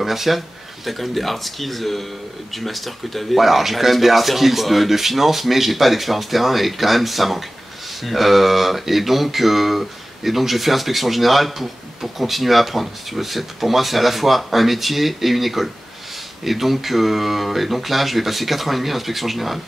commerciale. T'as quand même des hard skills euh, du master que tu avais. Voilà, j'ai quand même des hard skills de, de finance, mais j'ai pas d'expérience terrain et quand même ça manque. Hmm. Euh, et donc, euh, et donc je fais inspection générale pour, pour continuer à apprendre. Si tu veux, C'est- pour moi, c'est à la fois un métier et une école. Et donc, euh, et donc là, je vais passer 4 ans et demi à l'inspection générale.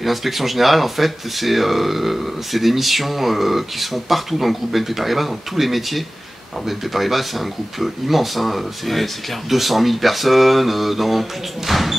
Et l'inspection générale, en fait, c'est euh, c'est des missions euh, qui se font partout dans le groupe BNP Paribas, dans tous les métiers. Alors BNP Paribas, c'est un groupe euh, immense, hein, c'est Ouais, c'est clair. 200 000 personnes euh, dans plus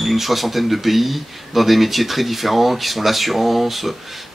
d'une soixantaine de pays, dans des métiers très différents qui sont l'assurance,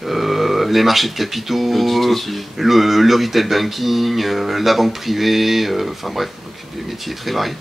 euh, les marchés de capitaux, le, le retail banking, euh, la banque privée, euh, enfin bref, donc des métiers très variés.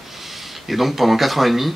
Et donc pendant 4 ans et demi,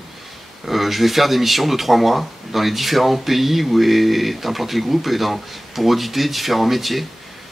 je vais faire des missions de 3 mois dans les différents pays où est implanté le groupe et dans, pour auditer différents métiers.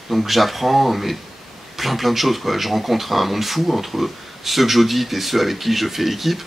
Donc j'apprends mais plein plein de choses. Quoi. Je rencontre un monde fou entre ceux que j'audite et ceux avec qui je fais équipe.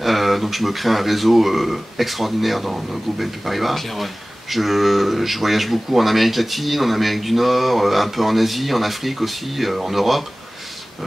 Euh, donc je me crée un réseau euh, extraordinaire dans, le groupe BNP Paribas. Ouais. Je, je voyage beaucoup en Amérique latine, en Amérique du Nord, euh, un peu en Asie, en Afrique aussi, en Europe.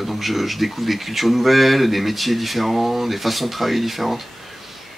Donc je, je découvre des cultures nouvelles, des métiers différents, des façons de travailler différentes.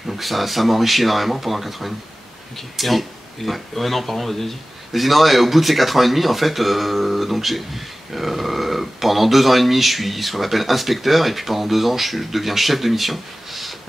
Donc ça, ça m'enrichit énormément pendant 4 ans et demi. Ok. Et en- et- ouais. ouais, non, pardon, vas-y, vas-y. Vas-y, non, et au bout de ces 4 ans et demi, en fait, euh, donc j'ai euh, pendant 2 ans et demi, je suis ce qu'on appelle inspecteur, et puis pendant 2 ans, je, suis- je deviens chef de mission.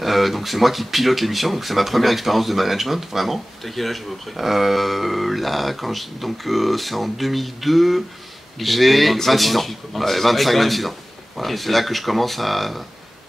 Euh, donc c'est moi qui pilote les missions, donc c'est ma première expérience de management, vraiment. T'as quel âge à peu près? Euh, là, quand je- donc euh, c'est en 2002, j'ai 27, 26 ans, 28, quoi. Ouais, 26, ouais, quand 25-26 même. ans. Voilà, Ok, c'est là que je commence à,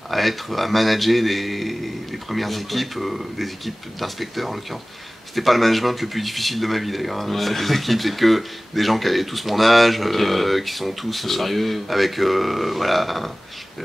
à être, à manager les, les premières équipes, euh, des équipes d'inspecteurs en l'occurrence. C'était pas le management le plus difficile de ma vie d'ailleurs. hein. Ouais. C'est des équipes, c'est que des gens qui avaient tous mon âge, euh, qui sont tous euh, sérieux. avec euh, voilà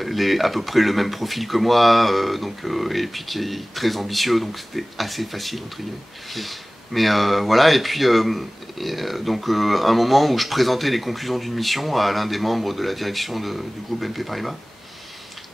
les, à peu près le même profil que moi, donc et puis qui est très ambitieux, donc c'était assez facile entre guillemets. Mais voilà, et puis et, donc un moment où je présentais les conclusions d'une mission à l'un des membres de la direction de- du groupe BNP Paribas.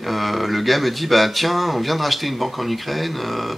Euh, le gars me dit bah tiens, on vient de racheter une banque en Ukraine. euh,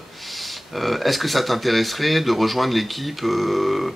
Est-ce que ça t'intéresserait de rejoindre l'équipe euh,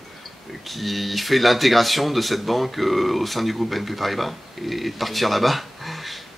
qui fait l'intégration de cette banque euh, au sein du groupe BNP Paribas et, de partir là-bas,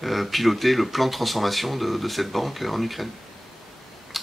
euh, piloter le plan de transformation de, de cette banque euh, en Ukraine?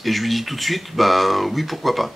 Et je lui dis tout de suite, ben oui, pourquoi pas.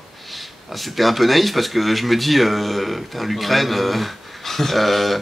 Ah, C'était un peu naïf parce que je me dis, euh, l'Ukraine, euh, euh,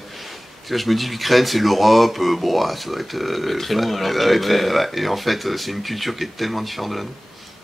je me dis l'Ukraine c'est l'Europe, euh, bon, ah, ça doit être euh, Très loin, alors ça que, doit être, ouais. euh, ouais. Et en fait, euh, c'est une culture qui est tellement différente de la nôtre.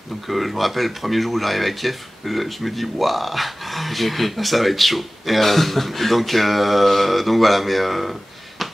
Donc euh, je me rappelle le premier jour où j'arrive à Kiev, euh, je me dis waouh, ça va être chaud. Et, euh, donc, euh, donc voilà, mais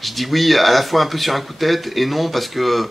je dis oui à la fois un peu sur un coup de tête et non parce que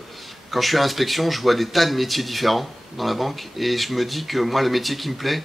quand je suis à l'inspection, je vois des tas de métiers différents dans la banque et je me dis que moi le métier qui me plaît,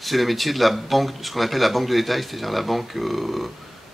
c'est le métier de la banque, ce qu'on appelle la banque de détail, c'est-à-dire la banque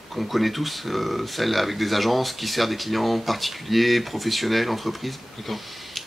qu'on connaît tous, celle avec des agences qui sert des clients particuliers, professionnels, entreprises. D'accord.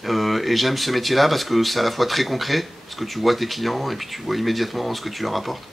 Euh, et j'aime ce métier-là parce que c'est à la fois très concret, parce que tu vois tes clients et puis tu vois immédiatement ce que tu leur apportes.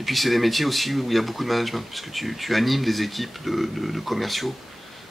Et puis c'est des métiers aussi où il y a beaucoup de management, parce que tu, tu animes des équipes de, de- de commerciaux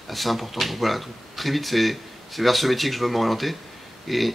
assez importants. Donc voilà, donc, très vite c'est vers ce métier que je veux m'orienter. Et,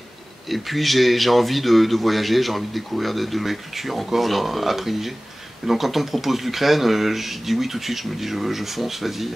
et puis j'ai envie de, de voyager, j'ai envie de découvrir de, nouvelles cultures encore dans- peu- à Privilégier. Et donc quand on me propose l'Ukraine, euh, je dis oui tout de suite, je me dis je, je fonce, vas-y.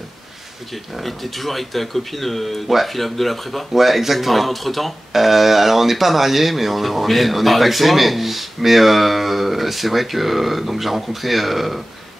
Ok. Et t'es toujours avec ta copine euh, Ouais. depuis la, de la prépa Ouais, exactement. entre temps Euh, alors on n'est pas mariés, mais on, on est, on est paxés, mais, mais euh, c'est vrai que donc j'ai rencontré, euh,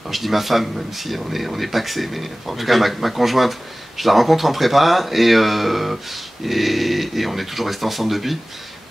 alors je dis ma femme, même si on est, on est paxés, mais enfin, en tout cas ma, ma conjointe, je la rencontre en prépa et, euh, et, et on est toujours restés ensemble depuis.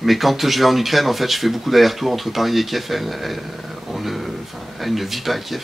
Mais quand je vais en Ukraine, en fait, je fais beaucoup d'allers-retours entre Paris et Kiev. Elle, elle, on ne, elle ne vit pas à Kiev.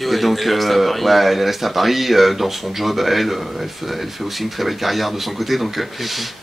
Ouais, et donc, elle euh, Paris. ouais, elle est restée à Paris. euh, dans son job, elle, euh, elle fait, elle fait aussi une très belle carrière de son côté. Donc,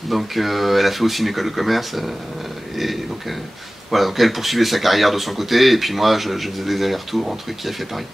donc euh, elle a fait aussi une école de commerce et donc voilà donc elle poursuivait sa carrière de son côté et puis moi je, je faisais des allers-retours entre Kiev et Paris.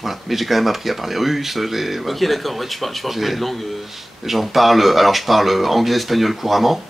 Voilà. Mais j'ai quand même appris à parler russe. voilà. Ok, d'accord. Ouais, tu parles, tu parles euh J'en parle. Alors je parle anglais, espagnol couramment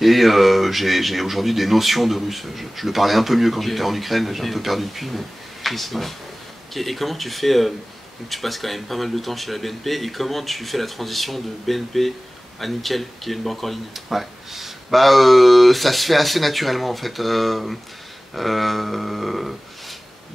et j'ai j'ai aujourd'hui des notions de russe. Je, je le parlais un peu mieux quand j'étais en Ukraine. J'ai un peu perdu depuis. Mais... Voilà. Et comment tu fais euh, donc tu passes quand même pas mal de temps chez la BNP et comment tu fais la transition de BNP à Nickel, qui est une banque en ligne? Bah, euh, ça se fait assez naturellement en fait. Euh, euh,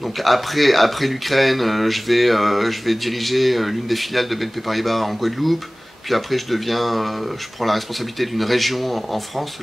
donc après, après l'Ukraine, je vais, je vais diriger l'une des filiales de BNP Paribas en Guadeloupe. Puis après, je deviens, je prends la responsabilité d'une région en France,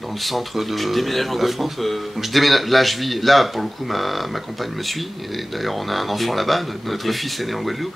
dans le centre de, Tu déménages en de la France. Guadeloupe euh, Donc je déménage, là je vis, là pour le coup ma, ma compagne me suit, et d'ailleurs on a un enfant là-bas, notre fils est né en Guadeloupe.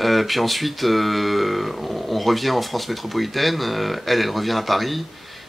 Euh, puis ensuite euh, on, on revient en France métropolitaine, elle elle revient à Paris,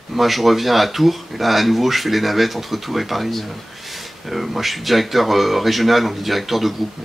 moi je reviens à Tours, et là à nouveau je fais les navettes entre Tours et Paris. Moi je suis directeur régional, on dit directeur de groupe, mais-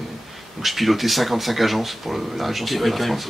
donc je pilotais 55 agences pour le- la région de la France.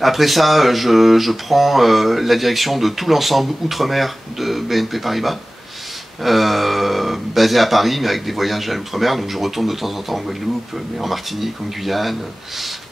Après ça, euh, je, je prends euh, la direction de tout l'ensemble outre-mer de BNP Paribas, euh, basé à Paris, mais avec des voyages à l'outre-mer. Donc je retourne de temps en temps en Guadeloupe, mais en Martinique, en Guyane,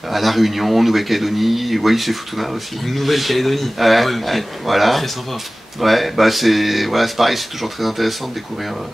à La Réunion, Nouvelle-Calédonie, Wallis et Futuna aussi. Une Nouvelle-Calédonie. Ouais, Ah ouais, voilà. Très sympa. Ouais, bah c'est voilà, c'est pareil, c'est toujours très intéressant de découvrir euh,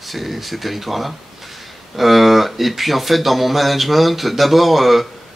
ces, ces territoires-là. Et puis en fait, dans mon management, d'abord,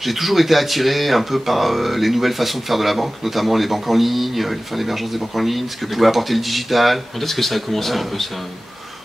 j'ai toujours été attiré un peu par euh, les nouvelles façons de faire de la banque, notamment les banques en ligne, euh, enfin, l'émergence des banques en ligne, ce que pouvait apporter le digital. Quand est-ce que ça a commencé Euh, un peu ça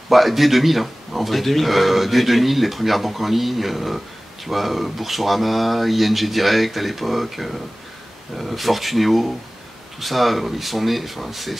Bah, dès 2000, hein, en vrai. Dès 2000, Euh, ouais, dès ok. 2000, les premières banques en ligne, euh, tu vois, euh, Boursorama, ING Direct à l'époque, euh, euh, Ok. Fortuneo, tout ça, euh, ils sont nés, enfin, c'est-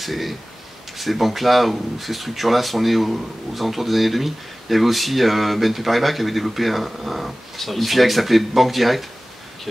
ces banques-là ou ces structures-là sont nées aux, aux alentours des années 2000. Il y avait aussi euh, BNP Paribas qui avait développé un- un- Ça, une filiale qui s'appelait Banque Direct,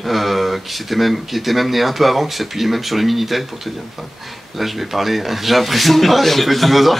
Euh, qui, s'était même, qui était même née un peu avant, qui s'appuyait même sur le Minitel pour te dire. Enfin, là, je vais parler, euh, j'ai l'impression de parler un peu dinosaure.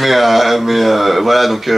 Mais, euh, mais euh, voilà, donc,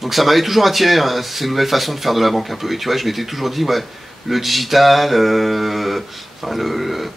donc ça m'avait toujours attiré, hein, ces nouvelles façons de faire de la banque un peu. Et tu vois, je m'étais toujours dit, ouais, le digital enfin, le, le-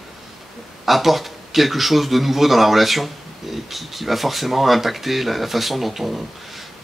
apporte quelque chose de nouveau dans la relation et qui, qui va forcément impacter la, la façon dont on,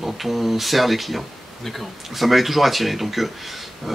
dont on sert les clients D'accord. ça m'avait toujours attiré. Donc euh,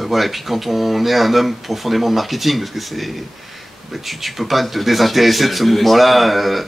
voilà, et puis quand on est un homme profondément de marketing, parce que c'est. bah, tu, tu peux pas te désintéresser de ce mouvement-là. euh,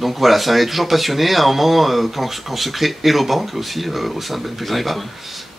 donc voilà, ça m'avait toujours passionné. À un moment, euh, quand, quand se crée Hello Bank aussi, euh, au sein de BNP Paribas,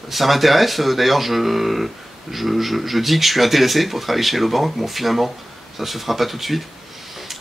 ça m'intéresse. Euh, D'ailleurs, je, je, je- je dis que je suis intéressé pour travailler chez Hello Bank. Bon, finalement, ça se fera pas tout de suite.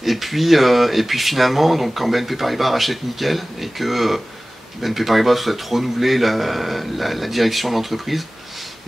Et puis, euh, et puis finalement, donc quand BNP Paribas rachète Nickel et que euh, BNP Paribas souhaite renouveler la, la- la direction de l'entreprise,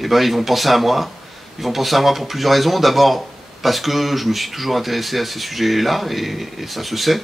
et ben ils vont penser à moi. Ils vont penser à moi pour plusieurs raisons. D'abord parce que je me suis toujours intéressé à ces sujets-là et, et ça se sait.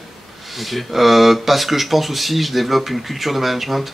Euh, parce que je pense aussi je développe une culture de management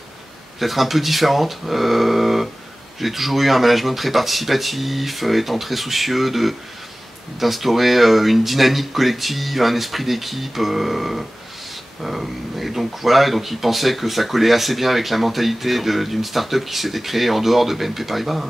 peut-être un peu différente. Euh, j'ai toujours eu un management très participatif, euh, étant très soucieux de d'instaurer une dynamique collective, un esprit d'équipe. euh, et donc voilà, et donc ils pensaient que ça collait assez bien avec la mentalité d'une start-up qui s'était créée en dehors de BNP Paribas. hein.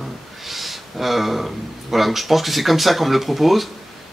Euh, voilà, donc je pense que c'est comme ça qu'on me le propose.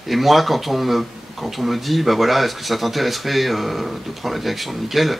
Et moi, quand on me, quand on me dit, bah voilà, est-ce que ça t'intéresserait euh, de prendre la direction de Nickel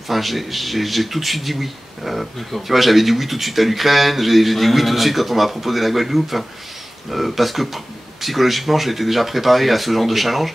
Enfin, j'ai- tout de suite dit oui. Euh, tu vois, j'avais dit oui tout de suite à l'Ukraine, j'ai dit Ouais, oui ouais, tout de ouais. suite quand on m'a proposé la Guadeloupe, euh, parce que psychologiquement, j'étais déjà préparé à ce genre de challenge.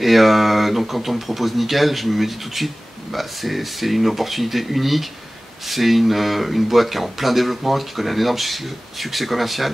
Et euh, donc quand on me propose Nickel, je me dis tout de suite, bah, c'est une opportunité unique, c'est une, une, boîte qui est en plein développement, qui connaît un énorme succès commercial,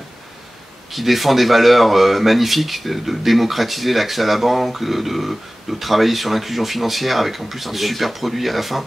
qui défend des valeurs euh, magnifiques, de, démocratiser l'accès à la banque, de, travailler sur l'inclusion financière avec en plus un super produit à la fin.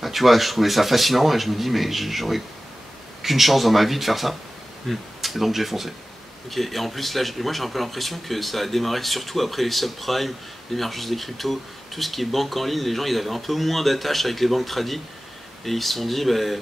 Bah, tu vois, je trouvais ça fascinant et je me dis, mais j'aurais qu'une chance dans ma vie de faire ça. Hmm. Et donc j'ai foncé. Ok, et en plus là, moi j'ai un peu l'impression que ça a démarré surtout après les subprimes, l'émergence des cryptos, tout ce qui est banque en ligne, les gens ils avaient un peu moins d'attache avec les banques tradies et ils se sont dit, ben,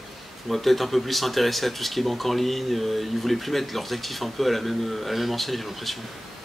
on va peut-être un peu plus s'intéresser à tout ce qui est banque en ligne. Euh, ils voulaient plus mettre leurs actifs un peu à la même, à la même enseigne, j'ai l'impression.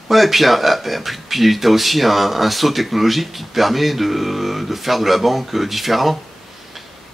Ouais, et puis, euh, euh, puis tu as aussi un, saut technologique qui te permet de, de, faire de la banque différemment.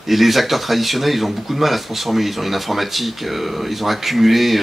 Et les acteurs traditionnels, ils ont beaucoup de mal à se transformer. Ils ont une informatique, ils ont accumulé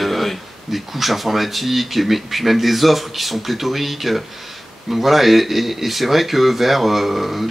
des couches informatiques, mais, puis même des offres qui sont pléthoriques. Donc voilà, et, et c'est vrai que vers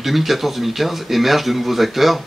2014-2015 émergent de nouveaux acteurs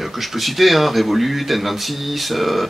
euh, que je peux citer, hein, Revolut, N26, euh,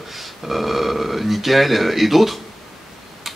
euh, Nickel et d'autres,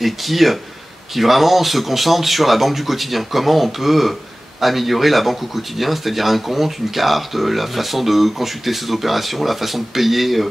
et qui, qui vraiment se concentrent sur la banque du quotidien. Comment on peut améliorer la banque au quotidien, c'est-à-dire un compte, une carte, la façon de consulter ses opérations, la façon de payer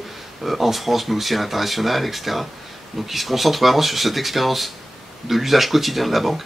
en France mais aussi à l'international, etc. Donc ils se concentrent vraiment sur cette expérience de l'usage quotidien de la banque.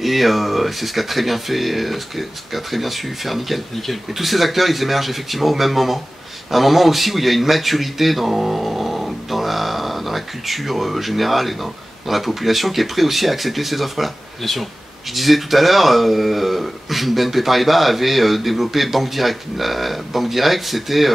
Et euh, c'est ce qu'a très bien fait, ce qu'a très bien su faire Nickel. et tous ces acteurs, ils émergent effectivement au même moment. Un moment aussi où il y a une maturité dans, dans, la, dans la culture euh, générale et dans, dans, la population qui est prêt aussi à accepter ces offres-là. Bien sûr. Je disais tout à l'heure, euh, BNP Paribas avait développé Banque Direct. La Banque Direct, c'était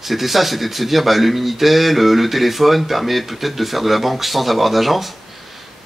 c'était ça, c'était de se dire bah, le Minitel, le téléphone permet peut-être de faire de la banque sans avoir d'agence.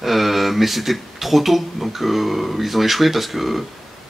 Euh, mais c'était trop tôt, donc euh, ils ont échoué parce que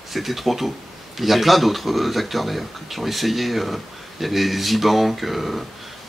c'était trop tôt. Il y a plein d'autres euh, acteurs d'ailleurs qui ont essayé. il y avait Z-Bank,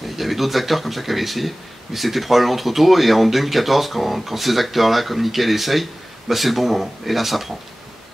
il y avait d'autres acteurs comme ça qui avaient essayé, mais c'était probablement trop tôt. Et en 2014, quand, quand ces acteurs-là, comme Nickel, essayent, bah, c'est le bon moment. Et là, ça prend.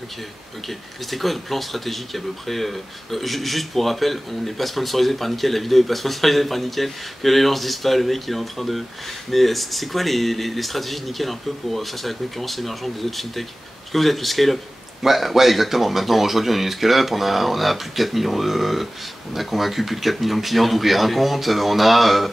Ok, ok. Et c'était quoi le plan stratégique à peu près euh, euh, Juste pour rappel, on n'est pas sponsorisé par Nickel, la vidéo n'est pas sponsorisée par Nickel, que les gens se disent pas, le mec il est en train de... Mais c'est quoi les, stratégies de Nickel un peu pour, face à la concurrence émergente des autres fintech? Est-ce que vous êtes le scale-up. Ouais, ouais, exactement. Maintenant, aujourd'hui, on est une scale-up, on a, on a plus de 4 millions de... On a convaincu plus de 4 millions de clients d'ouvrir un compte, on a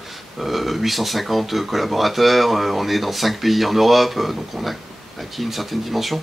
850 euh, collaborateurs, on est dans 5 pays en Europe, donc on a acquis une certaine dimension.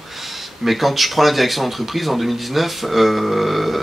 Mais quand je prends la direction d'entreprise en 2019, euh,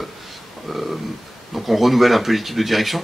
euh, donc on renouvelle un peu l'équipe de direction.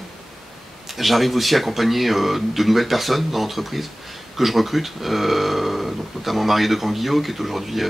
J'arrive aussi à accompagner euh, de nouvelles personnes dans l'entreprise que je recrute, donc notamment Marie de Canguillot, qui est aujourd'hui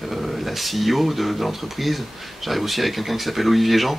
la CEO de, l'entreprise. J'arrive aussi avec quelqu'un qui s'appelle Olivier Jean.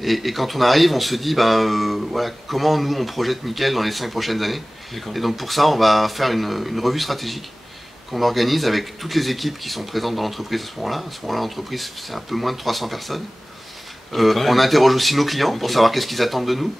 Et, quand on arrive, on se dit, ben, voilà, comment nous on projette Nickel dans les cinq prochaines années? Et donc pour ça, on va faire une revue stratégique qu'on organise avec toutes les équipes qui sont présentes dans l'entreprise à ce moment-là. À ce moment-là, l'entreprise, c'est un peu moins de 300 personnes. Euh, on interroge aussi nos clients pour savoir qu'est-ce qu'ils attendent de nous.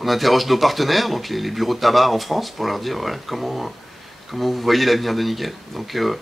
On interroge nos partenaires, donc les, bureaux de tabac en France, pour leur dire voilà, comment, comment vous voyez l'avenir de Nickel. Donc, euh,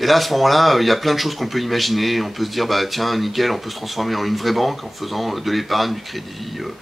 et là, à ce moment-là, il y a plein de choses qu'on peut imaginer. On peut se dire, bah, tiens, Nickel, on peut se transformer en une vraie banque en faisant de l'épargne, du crédit, euh,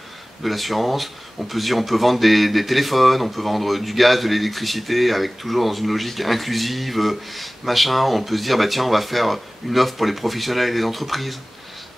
de l'assurance. On peut se dire on peut vendre des, téléphones, on peut vendre du gaz, de l'électricité, avec toujours dans une logique inclusive, euh, machin. On peut se dire bah tiens on va faire une offre pour les professionnels et les entreprises.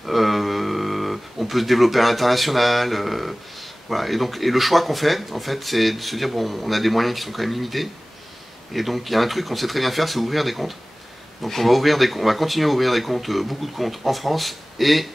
Euh, on peut se développer à l'international. Euh, voilà. Et le choix qu'on fait, en fait, c'est de se dire bon on a des moyens qui sont quand même limités. Et donc il y a un truc qu'on sait très bien faire, c'est ouvrir des comptes. Donc on va ouvrir des on va continuer à ouvrir des comptes, beaucoup de comptes en France et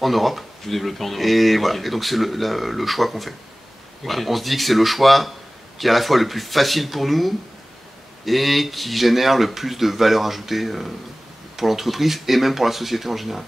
en Europe. Vous développez en Europe. Et voilà. Et donc c'est le, choix qu'on fait. On se dit que c'est le choix qui est à la fois le plus facile pour nous et qui génère le plus de valeur ajoutée euh, pour l'entreprise et même pour la société en général.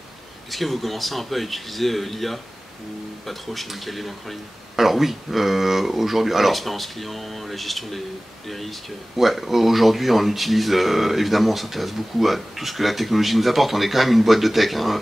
Est-ce que vous commencez un peu à utiliser euh, l'IA ou pas trop chez Nickel les banques en ligne alors oui, euh, aujourd'hui. Alors l'expérience client, la gestion des, risques. Ouais, aujourd'hui on utilise évidemment, on s'intéresse beaucoup à tout ce que la technologie nous apporte. On est quand même une boîte de tech. Hein.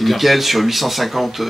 Nickel sur 850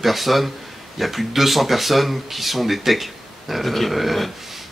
personnes, il y a plus de 200 personnes qui sont des techs. Euh,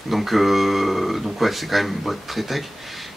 donc, euh, donc ouais, c'est quand même une boîte très tech.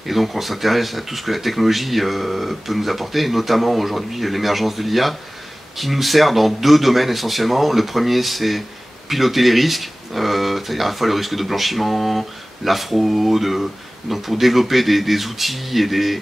Et donc on s'intéresse à tout ce que la technologie euh, peut nous apporter, notamment aujourd'hui l'émergence de l'IA, qui nous sert dans deux domaines essentiellement. Le premier c'est piloter les risques, c'est-à-dire à la fois le risque de blanchiment, la fraude, donc pour développer des, outils et des,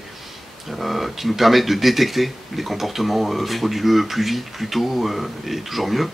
qui nous permettent de détecter des comportements frauduleux plus vite, plus tôt et toujours mieux.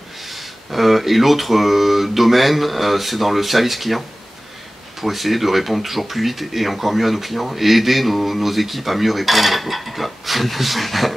et l'autre domaine, c'est dans le service client pour essayer de répondre toujours plus vite et encore mieux à nos clients et aider nos, équipes à mieux répondre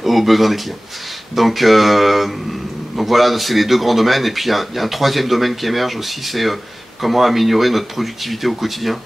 aux besoins des clients. Donc, euh, donc voilà, c'est les deux grands domaines. Et puis il y, a un troisième domaine qui émerge aussi, c'est euh, comment améliorer notre productivité au quotidien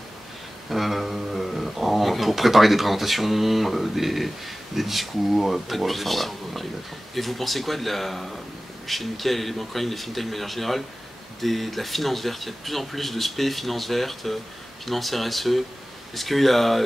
euh, pour préparer des présentations, des, discours. Pour, Et vous pensez quoi de la, chez Nickel et les banques en ligne, les fintech de manière générale, de la finance verte? Il y a de plus en plus de SP, finance verte finance RSE Est-ce qu'il y a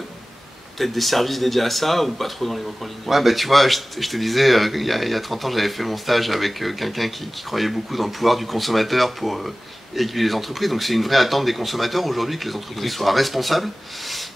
peut-être des services dédiés à ça ou pas trop dans les banques en ligne Ouais, bah tu vois, je, te disais, euh, il, y a, 30 ans, j'avais fait mon stage avec euh, quelqu'un qui, croyait beaucoup dans le pouvoir du consommateur pour euh, aiguiller les entreprises. Donc c'est une vraie attente des consommateurs aujourd'hui que les entreprises soient responsables.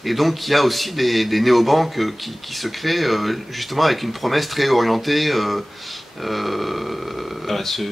Et donc il y a aussi des, néobanques qui, se créent justement avec une promesse très orientée. RSE.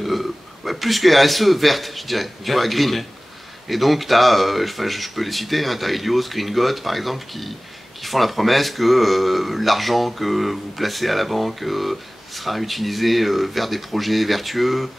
plus que RSE, verte, je dirais. Tu vois, green. Et donc, tu as, euh, je, peux les citer, hein, tu as Helios, Green par exemple, qui, font la promesse que euh, l'argent que vous placez à la banque euh, sera utilisé vers des projets vertueux,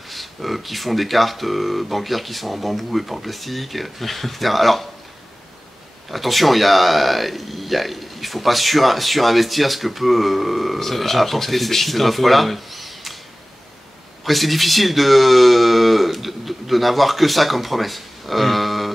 qui font des cartes bancaires qui sont en bambou et pas en plastique, etc. Alors, attention, il ne faut pas surinvestir ce que peut apporter ces, offres-là. Après, c'est difficile de n'avoir que ça comme promesse. Euh,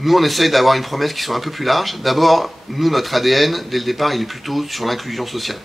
nous, on essaye d'avoir une promesse qui soit un peu plus large. D'abord, nous, notre ADN, dès le départ, il est plutôt sur l'inclusion sociale.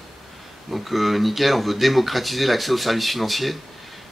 Donc, euh, nickel, on veut démocratiser l'accès aux services financiers.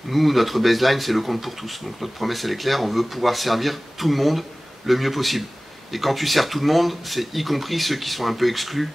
Nous, notre baseline, c'est le compte pour tous. Donc, notre promesse, elle est claire, on veut pouvoir servir tout le monde le mieux possible. Et quand tu sers tout le monde, c'est y compris ceux qui sont un peu exclus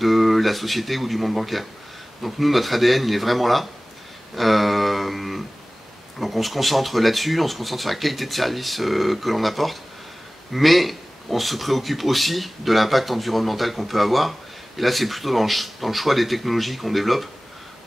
de la société ou du monde bancaire. Donc, nous, notre ADN, il est vraiment là. Euh, donc on se concentre là-dessus, on se concentre sur la qualité de service euh, que l'on apporte, mais on se préoccupe aussi de l'impact environnemental qu'on peut avoir. Et là, c'est plutôt dans le, choix des technologies qu'on développe.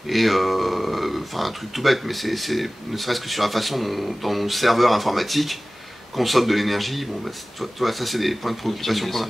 Et euh, enfin, un truc tout bête, mais c'est ne serait-ce que sur la façon dont, mon serveur informatique consomme de l'énergie. Bon, bah, toi, ça, c'est des points de préoccupation qu'on a.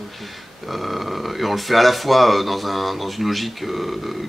Euh, et on le fait à la fois dans, un, dans une logique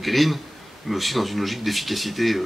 green, mais aussi dans une logique d'efficacité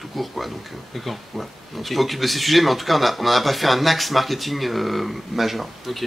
tout court. Quoi. Donc, euh, voilà. on se préoccupe de ces sujets, mais en tout cas, on n'en a, pas fait un axe marketing euh, majeur. Ok.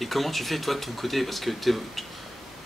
Et comment tu fais, toi, de ton côté? Parce que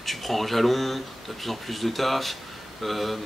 tu prends un jalon, tu as de plus en plus de taf. Euh,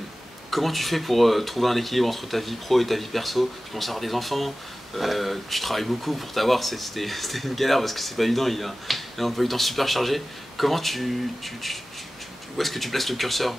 comment tu fais pour trouver un équilibre entre ta vie pro et ta vie perso? Tu commences à avoir des enfants, tu travailles beaucoup pour t'avoir, c'était une galère parce que c'est pas évident, il a, il a un peu du temps super chargé. Comment tu, tu où est-ce que tu places le curseur?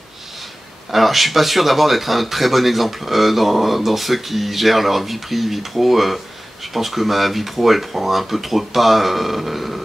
Alors, je suis pas sûr d'abord d'être un très bon exemple euh, dans, ceux qui gèrent leur vie privée, vie pro. Euh, je pense que ma vie pro, elle prend un peu trop de pas euh,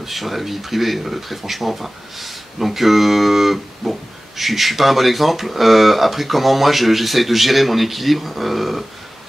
sur la vie privée, très franchement. Enfin, donc, bon, je ne suis pas un bon exemple. après, comment moi j'essaye de gérer mon équilibre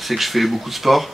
C'est que je fais beaucoup de sport.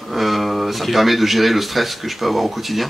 Ça me permet de gérer le stress que je peux avoir au quotidien.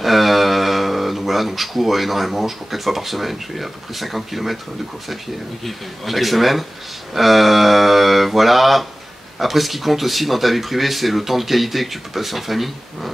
Euh, donc voilà, donc je cours énormément, je cours 4 fois par semaine, je fais à peu près 50 km de course à pied euh, chaque semaine. Euh, voilà. Après, ce qui compte aussi dans ta vie privée, c'est le temps de qualité que tu peux passer en famille.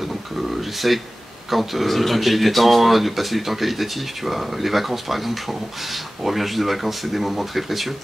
donc j'essaye quand j'ai du temps de passer du temps qualitatif, tu vois. Les vacances par exemple, on, revient juste de vacances, c'est des moments très précieux.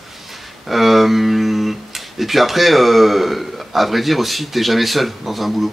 et puis après, à vrai dire aussi, tu n'es jamais seul dans un boulot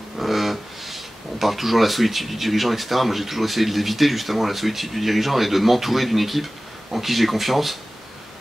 on parle toujours de la solitude du dirigeant, etc. Moi, j'ai toujours essayé de l'éviter, justement, la solitude du dirigeant, et de m'entourer d'une équipe en qui j'ai confiance,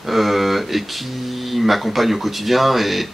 euh, et qui m'accompagne au quotidien. Et,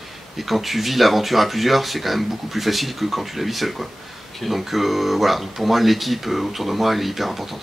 quand tu vis l'aventure à plusieurs, c'est quand même beaucoup plus facile que quand tu la vis seul. Quoi. Donc euh, voilà, donc pour moi, l'équipe euh, autour de moi, elle est hyper importante.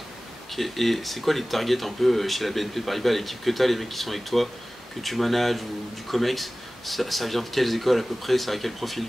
Et c'est quoi les targets un peu chez la BNP Paribas, l'équipe que tu as, les mecs qui sont avec toi, que tu manages, ou du COMEX ça, ça vient de quelles écoles à peu près, ça a quel profil?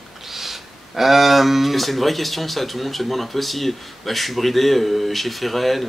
Euh, c'est une vraie question, ça. Tout le monde se demande un peu si bah, je suis bridé, euh, j'ai fait Rennes,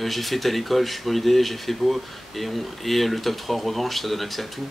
euh, j'ai fait telle école, je suis bridé, j'ai fait beau, et, et le top 3 en revanche, ça donne accès à tout.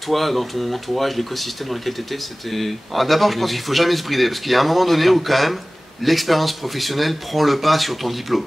Toi, dans ton entourage, l'écosystème dans lequel tu étais, c'était. D'abord, je pense qu'il faut jamais se brider, parce qu'il y a un moment donné où, quand même, l'expérience professionnelle prend le pas sur ton diplôme.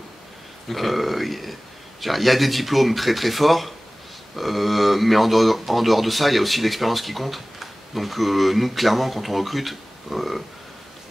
il y a des diplômes très très forts, mais en dehors, en dehors, de ça, il y a aussi l'expérience qui compte. Donc, nous, clairement, quand on recrute,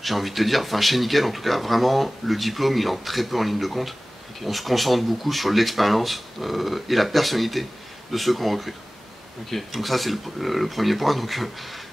j'ai envie de te dire, enfin chez Nickel en tout cas, vraiment le diplôme il entre très peu en ligne de compte. On se concentre beaucoup sur l'expérience euh, et la personnalité de ceux qu'on recrute. Donc ça c'est le, premier point donc,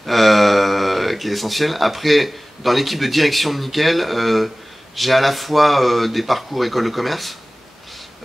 euh, qui est essentiel. Après, dans l'équipe de direction de Nickel, euh, j'ai à la fois des parcours école de commerce,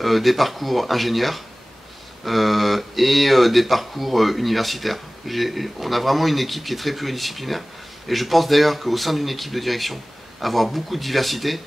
des parcours ingénieurs et des parcours universitaires. On a vraiment une équipe qui est très pluridisciplinaire. Et je pense d'ailleurs qu'au sein d'une équipe de direction, avoir beaucoup de diversité,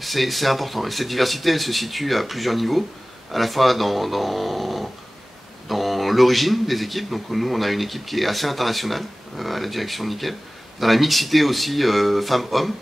c'est important. Et cette diversité, elle se situe à plusieurs niveaux, à la fois dans, dans, l'origine des équipes. Donc nous, on a une équipe qui est assez internationale euh, à la direction de Nickel. Dans la mixité aussi euh, femmes-hommes.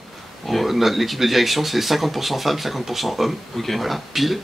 L'équipe de direction, c'est 50% femmes, 50% hommes. Voilà, pile.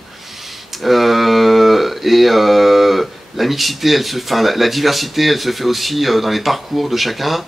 Euh, et la mixité, elle se, la, diversité, elle se fait aussi dans les parcours de chacun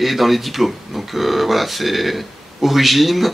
et dans les diplômes. Donc voilà, c'est origine,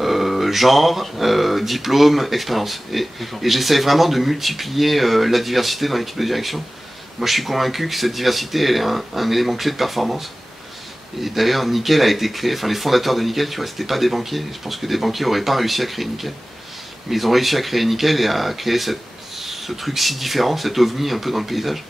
euh, genre, euh, diplôme, expérience. Et, et j'essaie vraiment de multiplier euh, la diversité dans l'équipe de direction. Moi je suis convaincu que cette diversité est un, élément clé de performance. Et d'ailleurs Nickel a été créé, enfin les fondateurs de Nickel, tu vois, c'était pas des banquiers. Je pense que des banquiers n'auraient pas réussi à créer Nickel. Mais ils ont réussi à créer Nickel et à créer ce truc si différent, cet ovni un peu dans le paysage.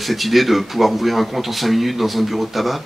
Cette idée de pouvoir ouvrir un compte en 5 minutes dans un bureau de tabac.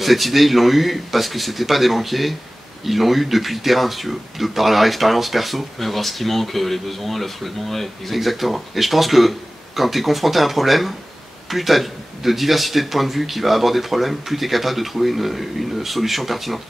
Cette idée, ils l'ont eu parce que c'était pas des banquiers, ils l'ont eu depuis le terrain, si tu veux, de par leur expérience perso. voir ce qui manque, euh, les besoins, l'offre, le demande. exactement. Et je pense que quand tu es confronté à un problème, plus tu as de diversité de points de vue qui va aborder le problème, plus tu es capable de trouver une, solution pertinente.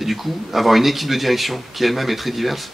Et du coup, avoir une équipe de direction qui elle-même est très diverse,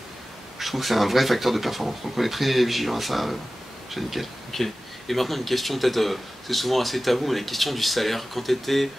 je trouve que c'est un vrai facteur de performance. Donc on est très vigilant à ça euh, chez Nickel. Ok. Et maintenant une question peut-être, euh, c'est souvent assez tabou, mais la question du salaire. Quand tu étais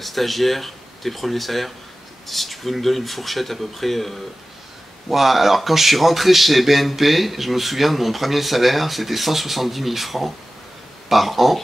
stagiaire, tes premiers salaires, si tu peux nous donner une fourchette à peu près. Euh... Ouais, alors quand je suis rentré chez BNP, je me souviens de mon premier salaire, c'était 170 000 francs par an.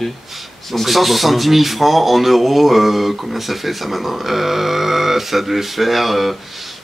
Donc 170 000 francs en euros, euh, combien ça fait ça maintenant euh, Ça devait faire, il euh,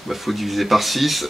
bah, faut diviser par 6,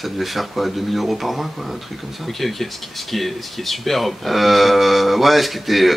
ça devait faire quoi 2000 euros par mois, quoi, un truc comme ça? Ok, ok, ce qui, est, ce qui est super. ouais, ce qui était,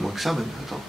moins que ça même, attends.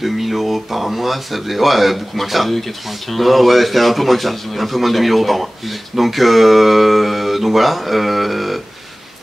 2000 euh, euros par mois, ça faisait ouais, beaucoup moins que ça. 95, non, ouais, c'était un peu moins que ça, un peu moins de 2000 euros par mois. Donc, euh, donc voilà. Euh,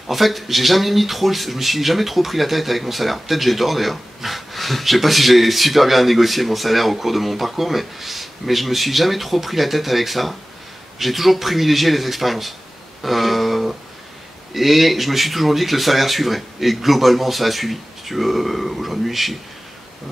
en fait, j'ai jamais mis trop, je me suis jamais trop pris la tête avec mon salaire. Peut-être j'ai tort d'ailleurs. je sais pas si j'ai super bien négocié mon salaire au cours de mon parcours, mais, mais je me suis jamais trop pris la tête avec ça. J'ai toujours privilégié les expériences. et je me suis toujours dit que le salaire suivrait. Et globalement, ça a suivi. Si tu veux, aujourd'hui, je euh,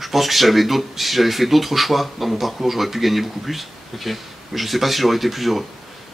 je pense que si j'avais, si j'avais fait d'autres choix dans mon parcours, j'aurais pu gagner beaucoup plus. Mais je ne sais pas si j'aurais été plus heureux.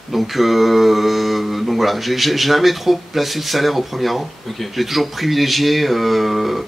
Donc, euh, donc voilà, j'ai, jamais trop placé le salaire au premier rang. J'ai toujours privilégié euh,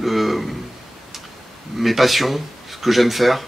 le, mes passions, ce que j'aime faire.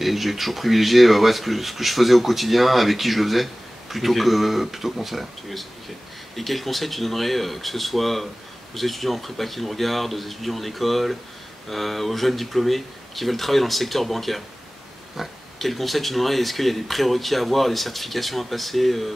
Et j'ai toujours privilégié ce, que, ce que je faisais au quotidien, avec qui je le faisais, plutôt, que, plutôt que mon salaire. Et quel conseil tu donnerais, que ce soit aux étudiants en prépa qui nous regardent, aux étudiants en école, euh, aux jeunes diplômés qui veulent travailler dans le secteur bancaire? Quel conseil tu donnerais? Est-ce qu'il y a des prérequis à avoir, des certifications à passer, euh,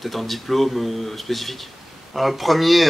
peut-être un diplôme euh, spécifique? Alors, premier,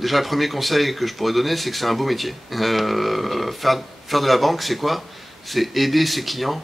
déjà le premier conseil que je pourrais donner, c'est que c'est un beau métier. faire, faire de la banque, c'est quoi? C'est aider ses clients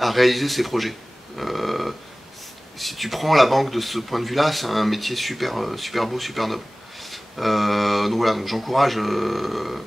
à réaliser ses projets. si tu prends la banque de ce point de vue-là, c'est un métier super, super beau, super noble. Euh, donc voilà, j'encourage euh,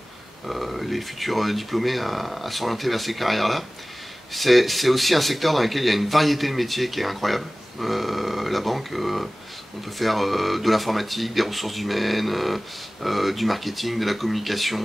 euh, les futurs diplômés à, s'orienter vers ces carrières-là. C'est aussi un secteur dans lequel il y a une variété de métiers qui est incroyable. la banque, on peut faire de l'informatique, des ressources humaines, du marketing, de la communication,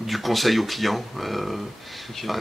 du conseil aux clients.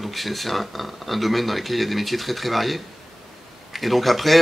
donc c'est un, un, domaine dans lequel il y a des métiers très très variés. Et donc après,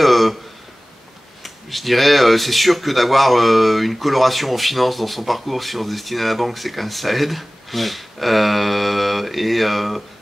je dirais, euh, c'est sûr que d'avoir euh, une coloration en finance dans son parcours, si on se destine à la banque, c'est quand même ça aide. Euh, et,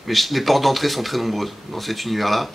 mais les portes d'entrée sont très nombreuses dans cet univers-là.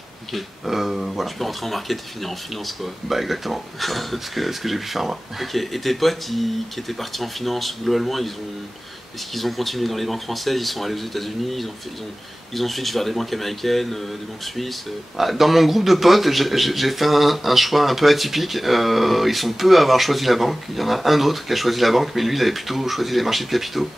voilà. Tu peux rentrer en market et finir en finance, quoi. Bah exactement, ce que, ce que j'ai pu faire moi. Ok, et tes potes qui étaient partis en finance, globalement, ils ont, est-ce qu'ils ont continué dans les banques françaises? Ils sont allés aux États-Unis ils ont, fait, ils, ont, ils ont switch vers des banques américaines, euh, des banques suisses euh ah, Dans mon groupe de potes, j'ai fait un, choix un peu atypique. Euh, ils sont peu à avoir choisi la banque. Il y en a un autre qui a choisi la banque, mais lui, il avait plutôt choisi les marchés de capitaux.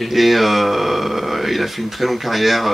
Et il a fait une très longue carrière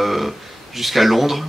jusqu'à Londres.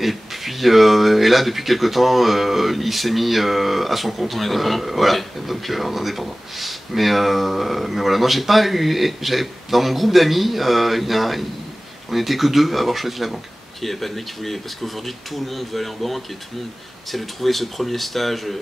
Et puis, et là, depuis quelque temps, il s'est mis à son compte. voilà, donc en indépendant. Mais, mais voilà, non, j'ai pas eu. Dans mon groupe d'amis, on n'était que deux à avoir choisi la banque. Il n'y a pas de mec qui voulait. Parce qu'aujourd'hui, tout le monde veut aller en banque et tout le monde essaie de trouver ce premier stage, euh,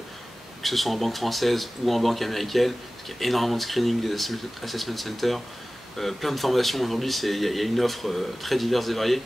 que ce soit en banque française ou en banque américaine. Parce qu'il y a énormément de screening, des assessment centers, euh, plein de formations aujourd'hui. Il y, a une offre euh, très diverse et variée.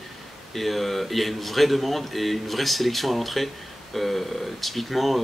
Et il y a une vraie demande et une vraie sélection à l'entrée. typiquement,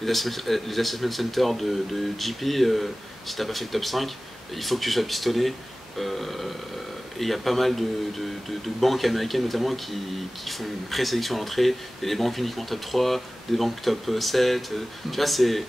les, assessment, centers de, de GP, si tu n'as pas fait le top 5, il faut que tu sois pistonné. Et il y a pas mal de, banques américaines notamment qui, font une présélection à l'entrée. Il y a des banques uniquement top 3, des banques top 7. Euh, tu vois, c'est.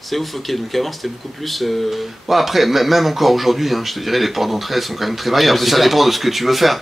C'est ouf, ok. Donc avant, c'était beaucoup plus. Euh, ouais, après, même encore aujourd'hui, hein, je te dirais, les portes d'entrée sont quand même très variées. Après, ça dépend de ce que tu veux faire.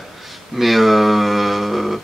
Mais euh,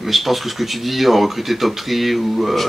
mais je pense que ce que tu dis, en recruter top 3 ou, euh,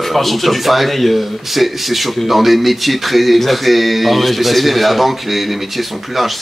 top 5, euh, c'est dans des métiers très, très spécialisés, mais la banque, les, métiers sont plus larges.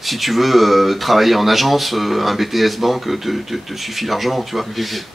Si tu, veux, euh, travailler en agence, un BTS banque te, suffit largement, tu vois.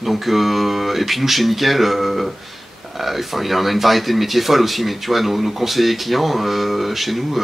Donc, et puis nous, chez Nickel, enfin, il y en a une variété de métiers folles aussi, mais tu vois, nos, conseillers clients, chez nous,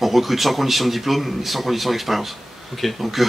on recrute sans condition de diplôme, sans condition d'expérience. Donc,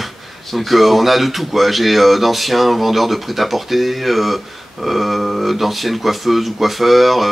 donc euh, on a de tout quoi. J'ai euh, d'anciens vendeurs de prêt-à-porter, euh, d'anciennes coiffeuses ou coiffeurs,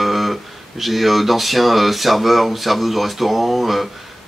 j'ai d'anciens serveurs ou serveuses au restaurant,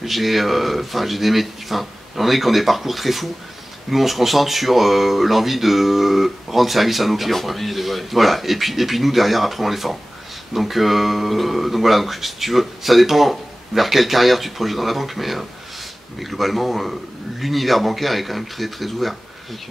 j'ai enfin j'ai des enfin j'en ai qui ont des parcours très fous. Nous on se concentre sur l'envie de rendre service à nos clients. Voilà, et puis et puis nous derrière après on les forme. Donc, donc voilà, donc, si tu veux, ça dépend vers quelle carrière tu te projettes dans la banque, mais mais globalement, euh, l'univers bancaire est quand même très très ouvert.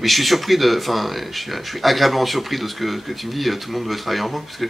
Mais je suis surpris de, enfin, je suis, agréablement surpris de ce que, tu me dis. Tout le monde veut travailler en banque parce que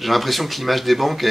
j'ai l'impression que l'image des banques,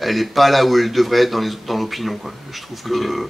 elle, n'est pas là où elle devrait être dans l'opinion. Je trouve que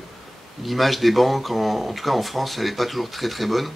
l'image des banques, en, tout cas en France, elle n'est pas toujours très très bonne.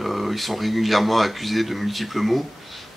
Euh, ils sont régulièrement accusés de multiples maux,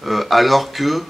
euh, alors que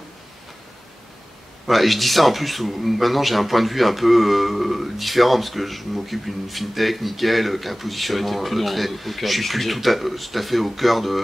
voilà, et je dis ça en plus où maintenant j'ai un point de vue un peu euh, différent parce que je m'occupe d'une fintech nickel, euh, qui a un positionnement euh, très. je suis plus tout à, fait au cœur de,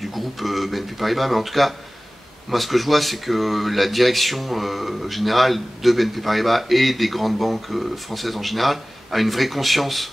du groupe BNP Paribas, mais en tout cas, moi ce que je vois c'est que la direction générale de BNP Paribas et des grandes banques françaises en général a une vraie conscience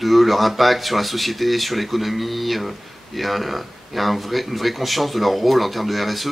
de leur impact sur la société, sur l'économie, et, un, vrai, une vraie conscience de leur rôle en termes de RSE,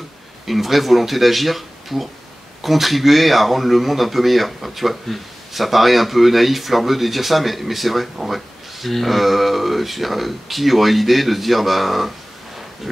et une vraie volonté d'agir pour contribuer à rendre le monde un peu meilleur. tu vois, hmm. ça paraît un peu naïf, fleur bleue de dire ça, mais, mais c'est vrai, en vrai. Hmm. Euh, qui aurait l'idée de se dire, ben,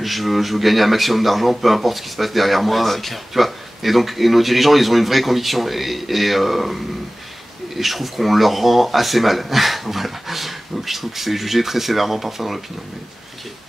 je, veux gagner un maximum d'argent, peu importe ce qui se passe derrière moi. tu vois et donc, et nos dirigeants, ils ont une vraie conviction. Et, euh, et, je trouve qu'on leur rend assez mal. voilà. Donc je trouve que c'est jugé très sévèrement parfois dans l'opinion.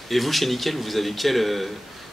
Et vous, chez Nickel, vous avez quel... Euh,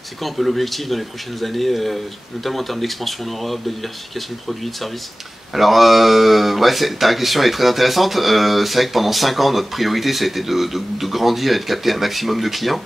c'est quoi un peu l'objectif dans les prochaines années, euh, notamment en termes d'expansion en Europe, de diversification de produits, de services? Alors, euh, ouais, ta question est très intéressante. Euh, c'est vrai que pendant 5 ans, notre priorité, ça a été de, grandir et de capter un maximum de clients.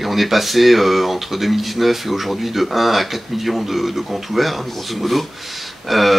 Et on est passé entre 2019 et aujourd'hui de 1 à 4 millions de, comptes ouverts, hein, grosso modo.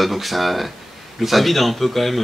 donc ça, le Covid a un peu quand même.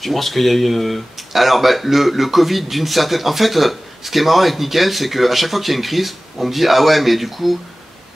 tu penses qu'il y a eu. Alors, bah, le, le, Covid, d'une certaine. En fait, ce qui est marrant avec Nickel, c'est qu'à chaque fois qu'il y a une crise, on me dit Ah ouais, mais du coup,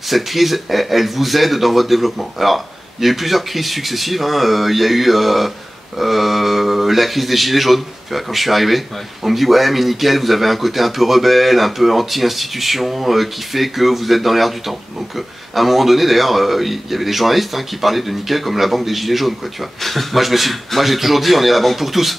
cette crise, elle, vous aide dans votre développement. Alors, il y a eu plusieurs crises successives. Hein. Euh, il y a eu euh, euh, la crise des Gilets jaunes, quand je suis arrivé. On me dit Ouais, mais Nickel, vous avez un côté un peu rebelle, un peu anti-institution, qui fait que vous êtes dans l'air du temps. Donc, à un moment donné, d'ailleurs, il y avait des journalistes hein, qui parlaient de Nickel comme la banque des Gilets jaunes. Quoi, tu vois. moi, je me suis, moi, j'ai toujours dit On est la banque pour tous.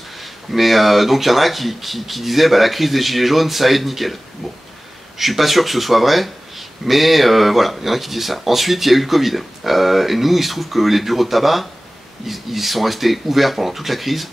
Mais euh, donc il y en a qui, disaient bah, la crise des gilets jaunes, ça aide nickel. Bon, je suis pas sûr que ce soit vrai, mais euh, voilà, il y en a qui disaient ça. Ensuite, il y a eu le Covid. Euh, et nous, il se trouve que les bureaux de tabac, ils, sont restés ouverts pendant toute la crise,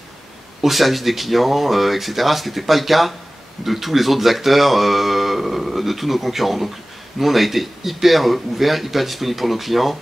au service des clients, etc. Ce qui n'était pas le cas de tous les autres acteurs, de tous nos concurrents. Donc nous, on a été hyper ouverts, hyper disponibles pour nos clients.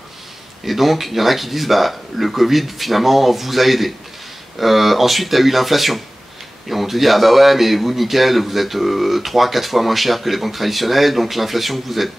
Et donc, il y en a qui disent, bah, le Covid, finalement, vous a aidé. Euh, ensuite, tu as eu l'inflation. Et on te dit, ah bah ouais, mais vous, nickel, vous êtes 3-4 euh, fois moins cher que les banques traditionnelles, donc l'inflation que vous êtes.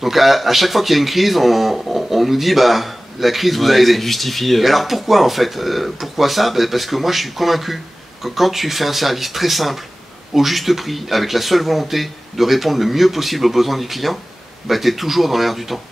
Donc à, chaque fois qu'il y a une crise, on, nous dit, bah la crise vous a aidé. Justifie. Et alors pourquoi en fait euh, Pourquoi ça? Bah, Parce que moi je suis convaincu que quand tu fais un service très simple au juste prix, avec la seule volonté de répondre le mieux possible aux besoins du client, bah, tu es toujours dans l'air du temps.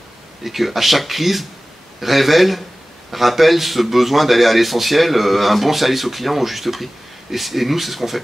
Et qu'à chaque crise, révèle, rappelle ce besoin d'aller à l'essentiel, euh, un bon service au client au juste prix. Et, et nous, c'est ce qu'on fait.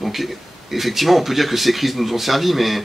Donc effectivement, on peut dire que ces crises nous ont servi, mais,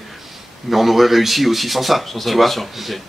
mais on aurait réussi aussi sans ça. Sans ça, tu vois.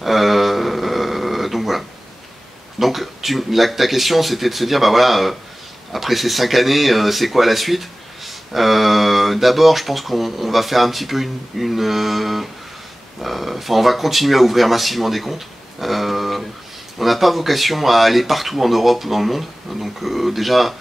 Euh, donc voilà. Donc tu, la- ta question c'était de se dire bah voilà euh, après ces cinq années euh, c'est quoi la suite? D'abord je pense qu'on on va faire un petit peu une, enfin on va continuer à ouvrir massivement des comptes. On n'a pas vocation à aller partout en Europe ou dans le monde. Donc euh, déjà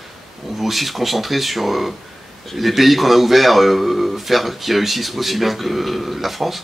on veut aussi se concentrer sur euh, les pays qu'on a ouverts, euh, faire qui réussissent aussi bien que la France.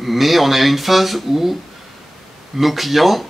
Mais on a une phase où nos clients,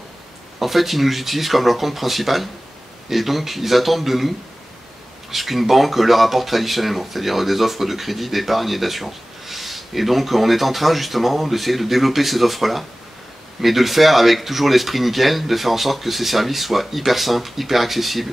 en fait, ils nous utilisent comme leur compte principal, et donc ils attendent de nous ce qu'une banque leur apporte traditionnellement, c'est-à-dire des offres de crédit, d'épargne et d'assurance. Et donc on est en train justement d'essayer de développer ces offres-là, mais de le faire avec toujours l'esprit nickel, de faire en sorte que ces services soient hyper simples, hyper accessibles,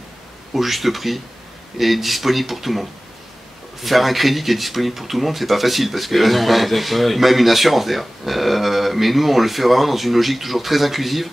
au juste prix, et disponibles pour tout le monde. Faire un crédit qui est disponible pour tout le monde, c'est pas facile parce que Non, exact, ouais. même une assurance d'ailleurs. Euh, mais nous, on le fait vraiment dans une logique toujours très inclusive.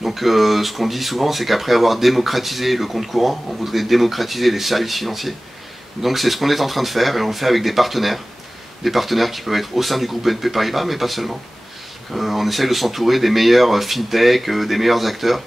Donc, euh, ce qu'on dit souvent, c'est qu'après avoir démocratisé le compte courant, on voudrait démocratiser les services financiers. Donc, c'est ce qu'on est en train de faire et on le fait avec des partenaires. Des partenaires qui peuvent être au sein du groupe BNP Paribas, mais pas seulement. Euh, on essaye de s'entourer des meilleurs euh, fintech, euh, des meilleurs acteurs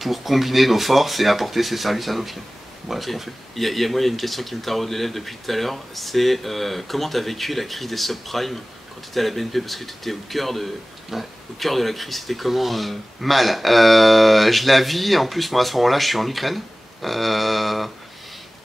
pour combiner nos forces et apporter ces services à nos clients. Voilà ce qu'on fait. Il y a, il y a- moi, il y a une question qui me taraude les lèvres depuis tout à l'heure. C'est euh, comment tu as vécu la crise des subprimes quand tu étais à la BNP Parce que tu étais au cœur de, Ouais. au cœur de la crise. C'était comment euh, Mal. Euh, je la vis, en plus, moi à ce moment-là, je suis en Ukraine.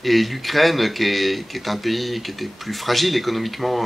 Et l'Ukraine, qui est, qui est un pays qui était plus fragile économiquement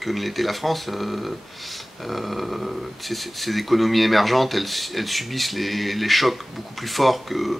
que ne l'était la France, ces, ces- économies émergentes, elles, elles subissent les, les chocs beaucoup plus forts que,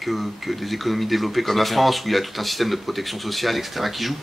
que, que des économies développées comme la clair. France, où il y a tout un système de protection sociale, etc., qui joue.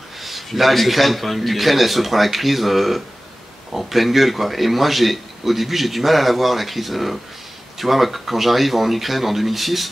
Là, l'Ukraine, l'Ukraine, elle se prend la crise euh, en pleine gueule, quoi. Et moi, j'ai, au début, j'ai du mal à la voir, la crise. Euh, tu vois, moi, quand j'arrive en Ukraine en 2006,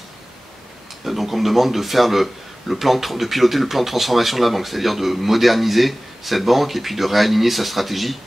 euh, donc on me demande de faire le, le plan de piloter le plan de transformation de la banque, c'est-à-dire de moderniser cette banque et puis de réaligner sa stratégie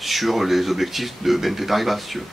sur les objectifs de BNP Paribas, si tu veux.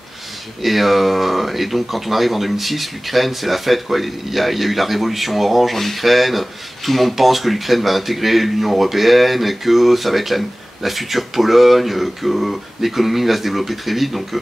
Et, euh, et donc quand on arrive en 2006, l'Ukraine c'est la fête quoi. Il y, a, il y a eu la révolution orange en Ukraine. Tout le monde pense que l'Ukraine va intégrer l'Union européenne, que ça va être la, la future Pologne, que l'économie va se développer très vite. Donc euh,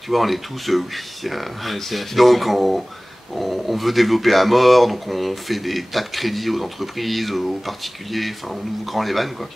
tu vois, on est tous euh, oui. euh, Ouais, donc on, on- on veut développer à mort, donc on fait des tas de crédits aux entreprises, aux particuliers, enfin on ouvre grand les vannes quoi.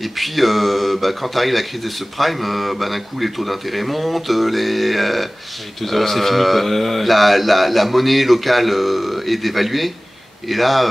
Et puis euh, bah, quand arrive la crise des subprimes, euh, bah, d'un coup les taux d'intérêt montent, les, euh, tout fini. Ouais, la, la- la monnaie locale euh, est dévaluée. Et là,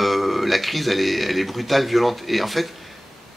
la crise, elle est, elle est brutale, violente. Et en fait,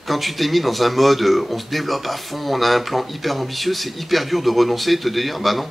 quand tu t'es mis dans un mode, on se développe à fond, on a un plan hyper ambitieux, c'est hyper dur de renoncer et de te dire, bah non,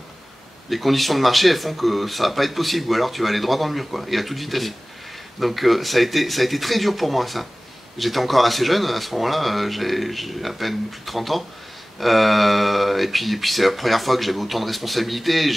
les conditions de marché, elles font que ça va pas être possible, ou alors tu vas aller droit dans le mur, quoi, et à toute vitesse. Donc ça, a été, ça a été très dur pour moi, ça. J'étais encore assez jeune à ce moment-là, euh, j'ai à peine plus de 30 ans. Euh, et puis, et puis c'est la première fois que j'avais autant de responsabilités.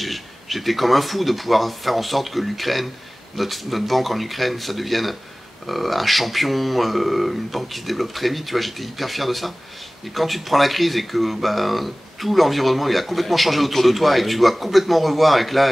J'étais comme un fou de pouvoir faire en sorte que l'Ukraine, notre, notre banque en Ukraine, ça devienne euh, un champion, euh, une banque qui se développe très vite. Tu vois, j'étais hyper fier de ça. Et quand tu te prends la crise et que ben, tout l'environnement il a complètement Ouais, changé autour de toi bah et que tu dois complètement revoir et que là,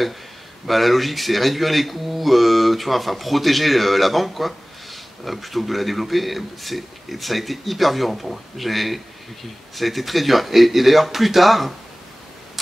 bah, la logique c'est réduire les coûts, tu vois, enfin protéger la banque quoi, euh, plutôt que de la développer. C'est, ça a été hyper violent pour moi. J'ai, ça a été très dur. Et, et d'ailleurs, plus tard,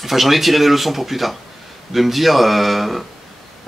enfin j'en ai tiré des leçons pour plus tard, de me dire euh,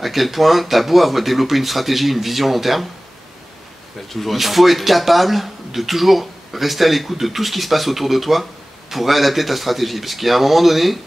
à quel point tu as beau avoir développé une stratégie, une vision long terme, il faut être capable de toujours rester à l'écoute de tout ce qui se passe autour de toi pour réadapter ta stratégie. Parce qu'il y a un moment donné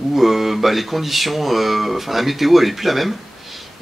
où euh, bah, les conditions, enfin la météo elle est plus la même.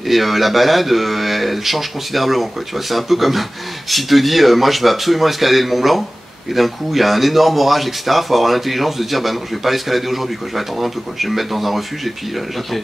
Et euh, la balade, euh, elle change considérablement. Quoi, tu vois, c'est un peu comme si te dis, euh, moi je veux absolument escalader le Mont Blanc, et d'un coup il y a un énorme orage, etc. Il faut avoir l'intelligence de dire, bah non, je vais pas l'escalader aujourd'hui, quoi. Je vais attendre un peu, quoi. Je vais me mettre dans un refuge et puis j'attends.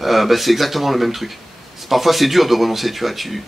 Bah, c'est exactement le même truc. Parfois c'est dur de renoncer, tu vois. Tu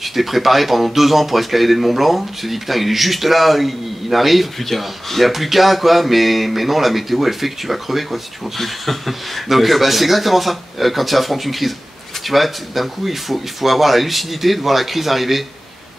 tu t'es préparé pendant deux ans pour escalader le Mont Blanc, tu te dis putain il est juste là, il, il arrive, Plus qu'à. il n'y a plus qu'à quoi, mais, mais non la météo elle fait que tu vas crever quoi si tu continues. Donc Ouais, bah, c'est exactement ça quand tu affrontes une crise. Tu vois, d'un coup il faut, il faut avoir la lucidité de voir la crise arriver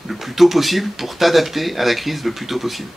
le plus tôt possible pour t'adapter à la crise le plus tôt possible.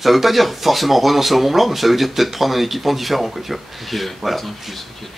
Ça veut pas dire forcément renoncer au Mont Blanc, mais ça veut dire peut-être prendre un équipement différent, quoi, tu vois. Ok, Voilà. attends, plus, ok.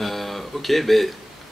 Euh, ok, ben,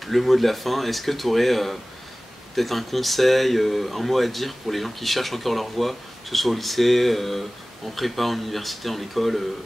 le mot de la fin, est-ce que tu aurais peut-être un conseil, euh, un mot à dire pour les gens qui cherchent encore leur voie, que ce soit au lycée, euh, en prépa, en université, en école euh,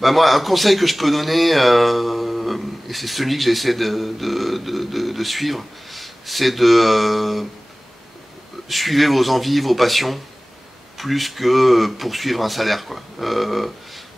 Bah moi, un conseil que je peux donner, euh, et c'est celui que j'essaie de, de- de- de- de suivre, c'est de euh, suivre vos envies, vos passions, plus que poursuivre un salaire. Quoi. Euh,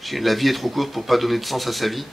j'ai- la vie est trop courte pour pas donner de sens à sa vie.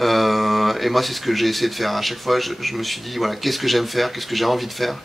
Euh, et moi, c'est ce que j'ai essayé de faire. À chaque fois, je, je me suis dit, voilà, qu'est-ce que j'aime faire, qu'est-ce que j'ai envie de faire?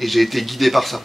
Et j'ai été guidé par ça.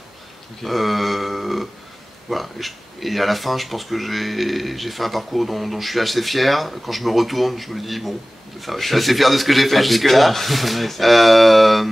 Voilà. Et, je- et à la fin, je pense que j'ai fait un parcours dont, dont je suis assez fier. Quand je me retourne, je me dis, bon, ça je suis assez fier de ce que j'ai fait Ah, jusque-là. Euh,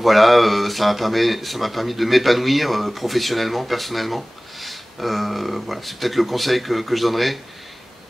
voilà, euh, ça m'a permis, de m'épanouir euh, professionnellement, personnellement. Euh, voilà, c'est peut-être le conseil que, que je donnerais.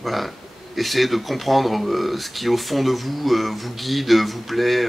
Voilà, essayez de comprendre euh, ce qui au fond de vous euh, vous guide, vous plaît,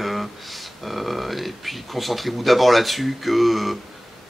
et puis concentrez-vous d'abord là-dessus que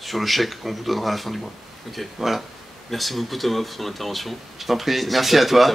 sur le chèque qu'on vous donnera à la fin du mois. Ok. Voilà, Merci beaucoup Thomas pour ton intervention. je t'en prie. Merci à toi.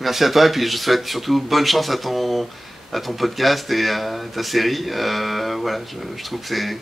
Merci à toi, et puis je souhaite surtout bonne chance à ton, à ton podcast et à ta série. Euh, voilà, je, je trouve que c'est,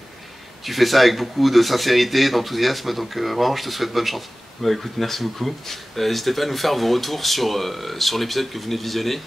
tu fais ça avec beaucoup de sincérité, d'enthousiasme, donc euh, vraiment, je te souhaite bonne chance. Bah écoute, merci beaucoup. Euh, N'hésitez pas à nous faire vos retours sur, sur l'épisode que vous venez de visionner.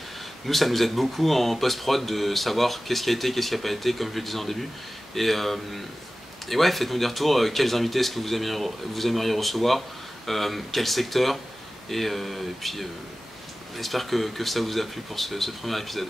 Nous, ça nous aide beaucoup en post-prod de savoir qu'est-ce qui a été, qu'est-ce qui n'a pas été, comme je le disais en début. Et, et ouais, faites-nous des retours. euh, quels invités est-ce que vous aimeriez, recevoir euh, Quel secteur Et, euh, puis, j'espère que, ça vous a plu pour ce premier épisode.